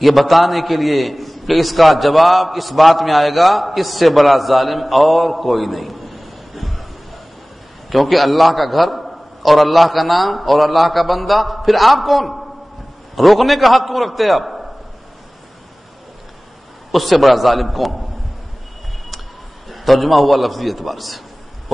یہ بتانے کے لیے کہ اس کا جواب اس بات میں آئے گا، اس سے بڑا ظالم اور کوئی نہیں۔ کیونکہ اللہ کا گھر اور اللہ کا نام اور اللہ کا بندہ، پھر آپ کون؟ روکنے کا حق کیوں رکھتے آپ؟ اس سے بڑا ظالم کون؟ ترجمہ ہوا لفظی اعتبار سے۔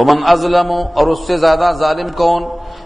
ومن ازلم اور اس سے زیادہ ظالم کون؟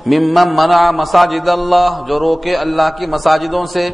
ممن منع مساجد اللہ، جو روکے اللہ کی مساجدوں سے۔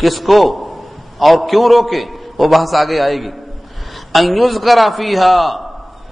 کس کو؟ اور کیوں روکے؟ وہ بحث آگے آئے گی۔ انیوز کرا فیحا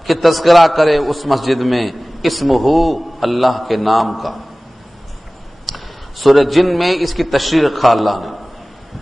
کہ تذکرہ کرے اس مسجد میں اسم ہو اللہ کے نام کا۔ سورہ جن میں اس کی تشریح رکھا اللہ نے۔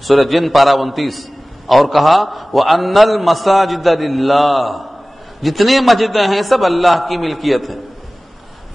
سورہ جن پارا انتیس۔ اور کہا وہ ان مساجد اللہ جتنی مسجدیں ہیں، سب اللہ کی ملکیت ہے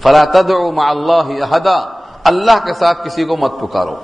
فلا تدعو مع اللہ احدا اللہ کے ساتھ کسی کو مت پکارو۔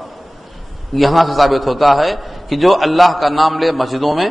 یہاں سے ثابت ہوتا ہے کہ جو اللہ کا نام لے مسجدوں میں،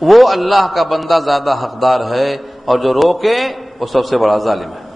وہ اللہ کا بندہ زیادہ حقدار ہے اور جو روکے، وہ سب سے بڑا ظالم ہے۔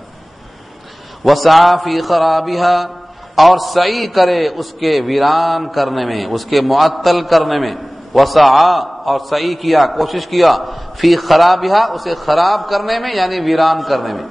وہ صافی خرابیہ اور صحیح کرے اس کے ویران کرنے میں، اس کے معطل کرنے میں۔ وسا اور صحیح کیا، کوشش کیا۔ فی خرابیہ اسے خراب کرنے میں یعنی ویران کرنے میں۔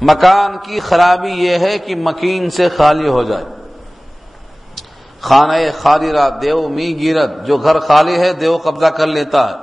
مکان کی خرابی یہ ہے کہ مکین سے خالی ہو جائے۔ خانہ خالرہ دیو می گیرت، جو گھر خالی ہے دیو قبضہ کر لیتا ہے۔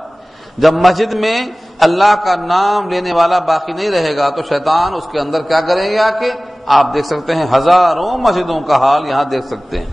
جب مسجد میں اللہ کا نام لینے والا باقی نہیں رہے گا تو شیطان اس کے اندر کیا کریں گے آ کے آپ دیکھ سکتے ہیں ہزاروں مسجدوں کا حال یہاں دیکھ سکتے ہیں۔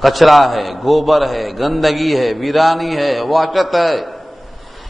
کچرا ہے، گوبر ہے، گندگی ہے، ویرانی ہے واچت ہے۔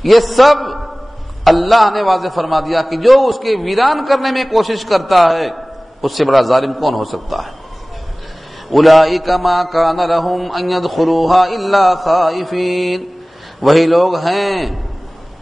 یہ سب اللہ نے واضح فرما دیا کہ جو اس کے ویران کرنے میں کوشش کرتا ہے، اس سے بڑا ظالم کون ہو سکتا ہے؟ ما کان لهم ان يدخلوها الا خائفين وہی لوگ ہیں۔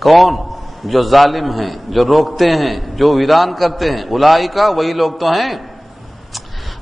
کون؟ جو ظالم ہیں، جو روکتے ہیں، جو ویران کرتے ہیں۔ الائی کا وہی لوگ تو ہیں۔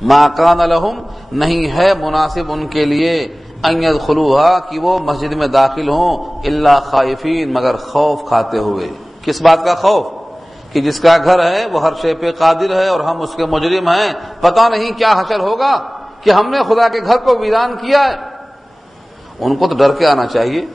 ما کان لهم نہیں ہے مناسب ان کے لیے ان يدخلوها کہ وہ مسجد میں داخل ہوں الا خائفین، مگر خوف کھاتے ہوئے۔ کس بات کا خوف؟ کہ جس کا گھر ہے وہ ہر شے پہ قادر ہے اور ہم اس کے مجرم ہیں۔ پتہ نہیں کیا حشر ہوگا۔ کہ ہم نے خدا کے گھر کو ویران کیا ہے۔ ان کو تو ڈر کے آنا چاہیے۔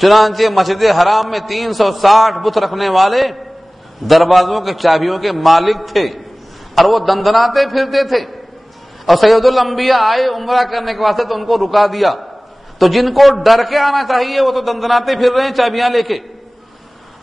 چنانچہ مسجد حرام میں تین سو ساٹھ بت رکھنے والے دروازوں کے چابیوں کے مالک تھے اور وہ دندناتے پھرتے تھے۔ اور سید الانبیاء آئے عمرہ کرنے کے واسطے تو ان کو رکا دیا۔ تو جن کو ڈر کے آنا چاہیے وہ تو دندناتے پھر رہے ہیں چابیاں لے کے۔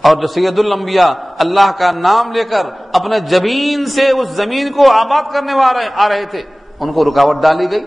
اور جو سید الانبیاء اللہ کا نام لے کر اپنے جبین سے اس زمین کو آباد کرنے آ رہے تھے۔ ان کو رکاوٹ ڈالی گئی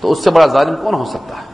تو اس سے بڑا ظالم کون ہو سکتا ہے؟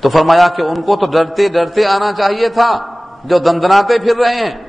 تو فرمایا کہ ان کو تو ڈرتے ڈرتے آنا چاہیے تھا، جو دندناتے پھر رہے ہیں۔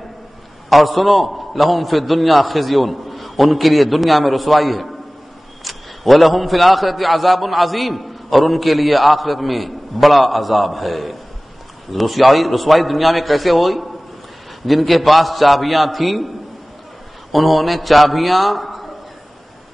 اور سنو، لہم فی دنیا خزیون، ان کے لیے دنیا میں رسوائی ہے۔ وہ لہم فی الآخرت عذاب عظیم، اور ان کے لیے آخرت میں بڑا عذاب ہے۔ رسوائی رسوائی دنیا میں کیسے ہوئی؟ جن کے پاس چابیاں تھیں، انہوں نے چابیاں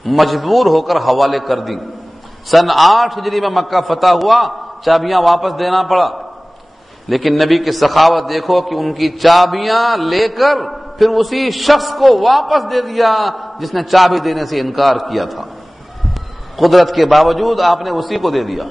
مجبور ہو کر حوالے کر دی۔ سن آٹھ ہجری میں مکہ فتح ہوا، چابیاں واپس دینا پڑا۔ لیکن نبی کی سخاوت دیکھو کہ ان کی چابیاں لے کر پھر اسی شخص کو واپس دے دیا جس نے چابی دینے سے انکار کیا تھا۔ قدرت کے باوجود آپ نے اسی کو دے دیا۔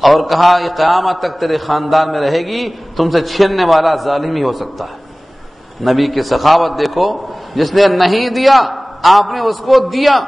اور کہا، یہ قیامت تک تیرے خاندان میں رہے گی، تم سے چھیننے والا ظالم ہی ہو سکتا ہے۔ نبی کی سخاوت دیکھو، جس نے نہیں دیا، آپ نے اس کو دیا۔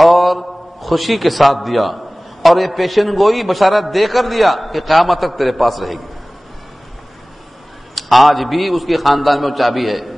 اور خوشی کے ساتھ دیا اور یہ پیشن گوئی بشارت دے کر دیا کہ قیامت تک تیرے پاس رہے گی۔ آج بھی اس کے خاندان میں چابی ہے۔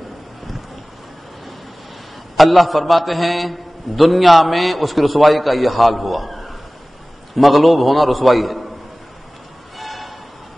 اللہ فرماتے ہیں، دنیا میں اس کی رسوائی کا یہ حال ہوا۔ مغلوب ہونا رسوائی ہے۔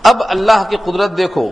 اب اللہ کی قدرت دیکھو۔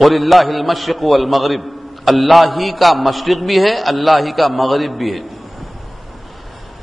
اور اللہ المشرق والمغرب۔ اللہ ہی کا مشرق بھی ہے، اللہ ہی کا مغرب بھی ہے۔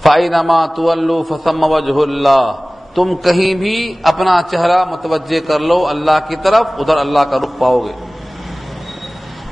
فائنما تو فسم وجہ اللہ تم کہیں بھی اپنا چہرہ متوجہ کر لو اللہ کی طرف، ادھر اللہ کا رخ پاؤ گے۔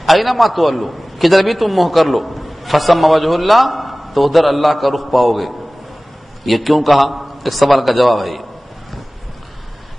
اینما تو کدھر بھی تم منہ کر لو۔ فسم وجہ اللہ تو ادھر اللہ کا رخ پاؤ گے۔ یہ کیوں کہا؟ اس سوال کا جواب ہے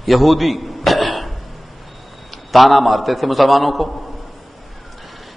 یہودی تانا مارتے تھے مسلمانوں کو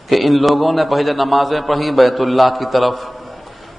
کہ ان لوگوں نے پہلے نمازیں پڑھی بیت اللہ کی طرف۔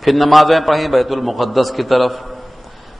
پھر نمازیں پڑھی بیت المقدس کی طرف۔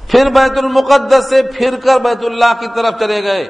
پھر بیت المقدس سے پھر کر بیت اللہ کی طرف چلے گئے۔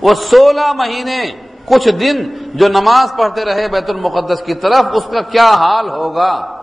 وہ سولہ مہینے، کچھ دن جو نماز پڑھتے رہے بیت المقدس کی طرف، اس کا کیا حال ہوگا؟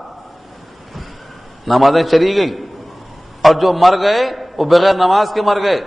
نمازیں چلی گئی اور جو مر گئے، وہ بغیر نماز کے مر گئے۔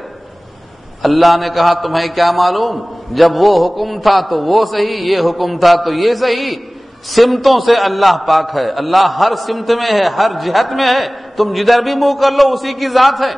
اللہ نے کہا، تمہیں کیا معلوم؟ جب وہ حکم تھا تو وہ صحیح، یہ حکم تھا تو یہ صحیح۔ سمتوں سے اللہ پاک ہے۔ اللہ ہر سمت میں ہے، ہر جہت میں ہے۔ تم جدھر بھی منہ کر لو، اسی کی ذات ہے۔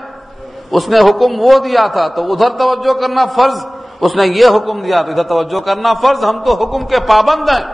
اس نے حکم وہ دیا تھا، تو ادھر توجہ کرنا فرض۔ اس نے یہ حکم دیا، تو ادھر توجہ کرنا فرض۔ ہم تو حکم کے پابند ہیں۔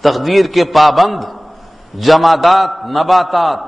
تقدیر کے پابند، جمادات، نباتات۔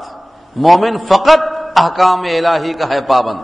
مومن فقط احکام الہی کا ہے پابند۔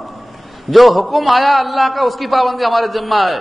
جو حکم آیا اللہ کا، اس کی پابندی ہمارے جمع ہے۔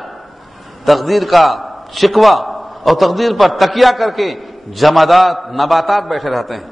تقدیر کا شکوا اور تقدیر پر تکیا کر کے جمادات نباتات بیٹھے رہتے ہیں۔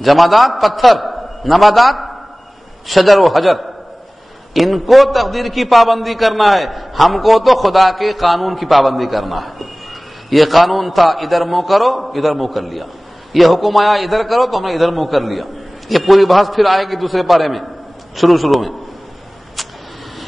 جمادات پتھر، نباتات شجر و حجر۔ ان کو تقدیر کی پابندی کرنا ہے، ہم کو تو خدا کے قانون کی پابندی کرنا ہے۔ یہ قانون تھا، ادھر منہ کرو، ادھر منہ کر لیا۔ یہ حکم آیا، ادھر کرو تو ہم نے ادھر منہ کر لیا۔ یہ پوری بحث پھر آئے گی دوسرے پارے میں، شروع شروع میں۔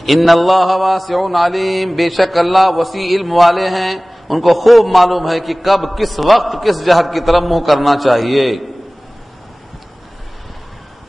ان اللہ واسع علیم، بے شک اللہ وسیع علم والے ہیں۔ ان کو خوب معلوم ہے کہ کب کس وقت کس جہت کی طرف منہ کرنا چاہیے۔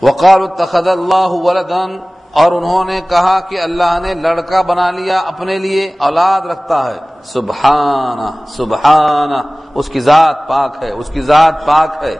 وقال اتخذ اللہ ولدن اور انہوں نے کہا کہ اللہ نے لڑکا بنا لیا اپنے لیے، اولاد رکھتا ہے۔ سبحانہ سبحانہ، اس کی ذات پاک ہے، اس کی ذات پاک ہے۔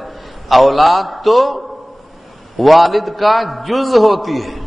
اولاد تو والد کا جز ہوتی ہے۔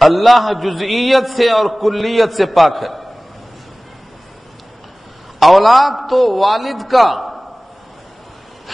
اللہ جزئیت سے اور کلیت سے پاک ہے۔ اولاد تو والد کا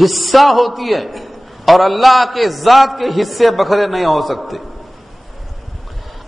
حصہ ہوتی ہے اور اللہ کے ذات کے حصے بکھرے نہیں ہو سکتے۔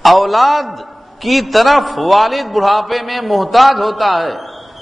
اولاد کی طرف والد بڑھاپے میں محتاج ہوتا ہے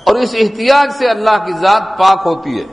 اور اس احتیاج سے اللہ کی ذات پاک ہوتی ہے۔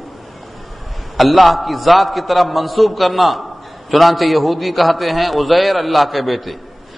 اللہ کی ذات کی طرف منسوب کرنا، چنانچہ یہودی کہتے ہیں ازیر اللہ کے بیٹے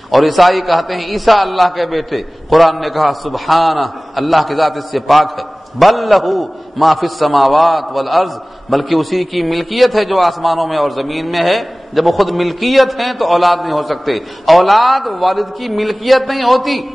اور عیسائی کہتے ہیں عیسا اللہ کے بیٹے۔ قرآن نے کہا، سبحانہ، اللہ کی ذات اس سے پاک ہے۔ بل لہو معاف سماوات والارض، بلکہ اسی کی ملکیت ہے جو آسمانوں میں اور زمین میں ہے۔ جب وہ خود ملکیت ہیں تو اولاد نہیں ہو سکتے۔ اولاد والد کی ملکیت نہیں ہوتی۔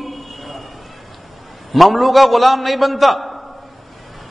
مملو کا غلام نہیں بنتا۔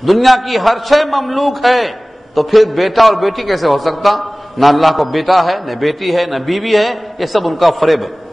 دنیا کی ہر شے مملوک ہے۔ تو پھر بیٹا اور بیٹی کیسے ہو سکتا؟ نہ اللہ کو بیٹا ہے، نہ بیٹی ہے، نہ بیوی ہے، یہ سب ان کا فریب ہے۔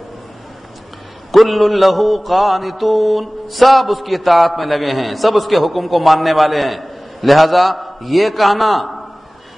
کل اللہ قانتون۔ سب اس کی اطاعت میں لگے ہیں، سب اس کے حکم کو ماننے والے ہیں۔ لہذا یہ کہنا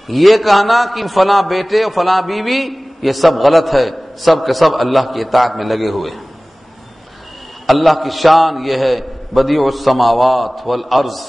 یہ کہنا کہ فلاں بیٹے فلاں بیوی، یہ سب غلط ہے۔ سب کے سب اللہ کی اطاعت میں لگے ہوئے ہیں۔ اللہ کی شان یہ ہے، بدیع السماوات والارض۔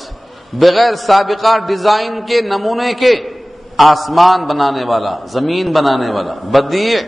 بغیر سابقہ ڈیزائن کے، نمونے کے آسمان بنانے والا، زمین بنانے والا، بدیع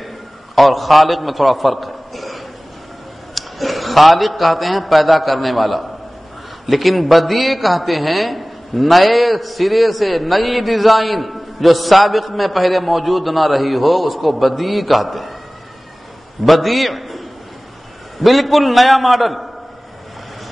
اور خالق میں تھوڑا فرق ہے۔ خالق کہتے ہیں پیدا کرنے والا۔ لیکن بدی کہتے ہیں نئے سرے سے نئی ڈیزائن جو سابق میں پہلے موجود نہ رہی ہو، اس کو بدی کہتے ہیں۔ بدی بالکل نیا ماڈل۔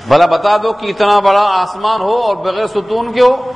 بھلا بتا دو کہ اتنا بڑا آسمان ہو اور بغیر ستون کے ہو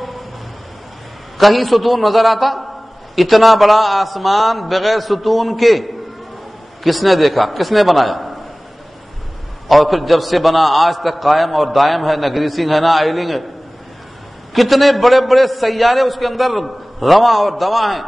کہیں ستون نظر آتا؟ اتنا بڑا آسمان بغیر ستون کے کس نے دیکھا؟ کس نے بنایا؟ اور پھر جب سے بنا آج تک قائم اور دائم ہے، نہ گریسنگ ہے، نہ آئلنگ ہے۔ کتنے بڑے بڑے سیارے اس کے اندر رواں اور دوا ہیں۔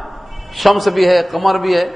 شمس بھی ہے کمر بھی ہے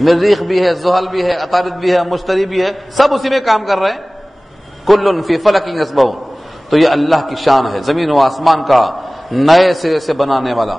مریخ بھی ہے، زحل بھی ہے اطارد بھی ہے، مشتری بھی ہے، سب اسی میں کام کر رہے ہیں۔ کل فی فلکنگ اسبو تو یہ اللہ کی شان ہے، زمین و آسمان کا نئے سرے سے بنانے والا۔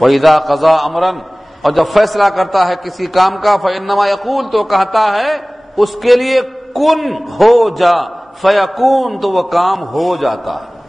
وہ ادا قزا امرن اور جب فیصلہ کرتا ہے کسی کام کا فنما یقول تو کہتا ہے، اس کے لیے کن ہو جا فیقون تو وہ کام ہو جاتا ہے۔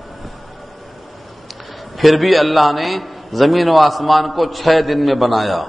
پھر بھی اللہ نے زمین و آسمان کو چھ دن میں بنایا۔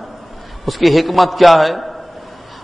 اس کی حکمت کیا ہے؟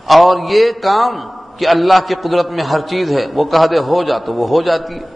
اور یہ کام کہ اللہ کی قدرت میں ہر چیز ہے، وہ کہہ دے ہو جا تو وہ ہو جاتی ہے۔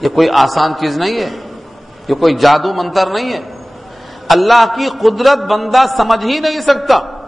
یہ کوئی آسان چیز نہیں ہے، یہ کوئی جادو منتر نہیں ہے۔ اللہ کی قدرت بندہ سمجھ ہی نہیں سکتا۔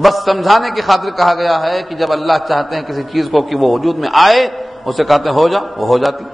بس سمجھانے کی خاطر کہا گیا ہے کہ جب اللہ چاہتے ہیں کسی چیز کو کہ وہ وجود میں آئے، اسے کہتے ہیں ہو جا، وہ ہو جاتی۔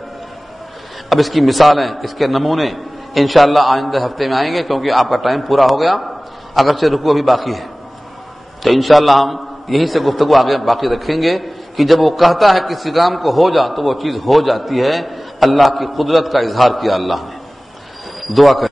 اب اس کی مثالیں، اس کے نمونے انشاءاللہ آئندہ ہفتے میں آئیں گے کیونکہ آپ کا ٹائم پورا ہو گیا۔ اگرچہ رکو ابھی باقی ہے۔ تو انشاءاللہ ہم یہیں سے گفتگو آگے باقی رکھیں گے کہ جب وہ کہتا ہے کسی کام کو ہو جا تو وہ چیز ہو جاتی ہے۔ اللہ کی قدرت کا اظہار کیا اللہ نے۔ دعا کر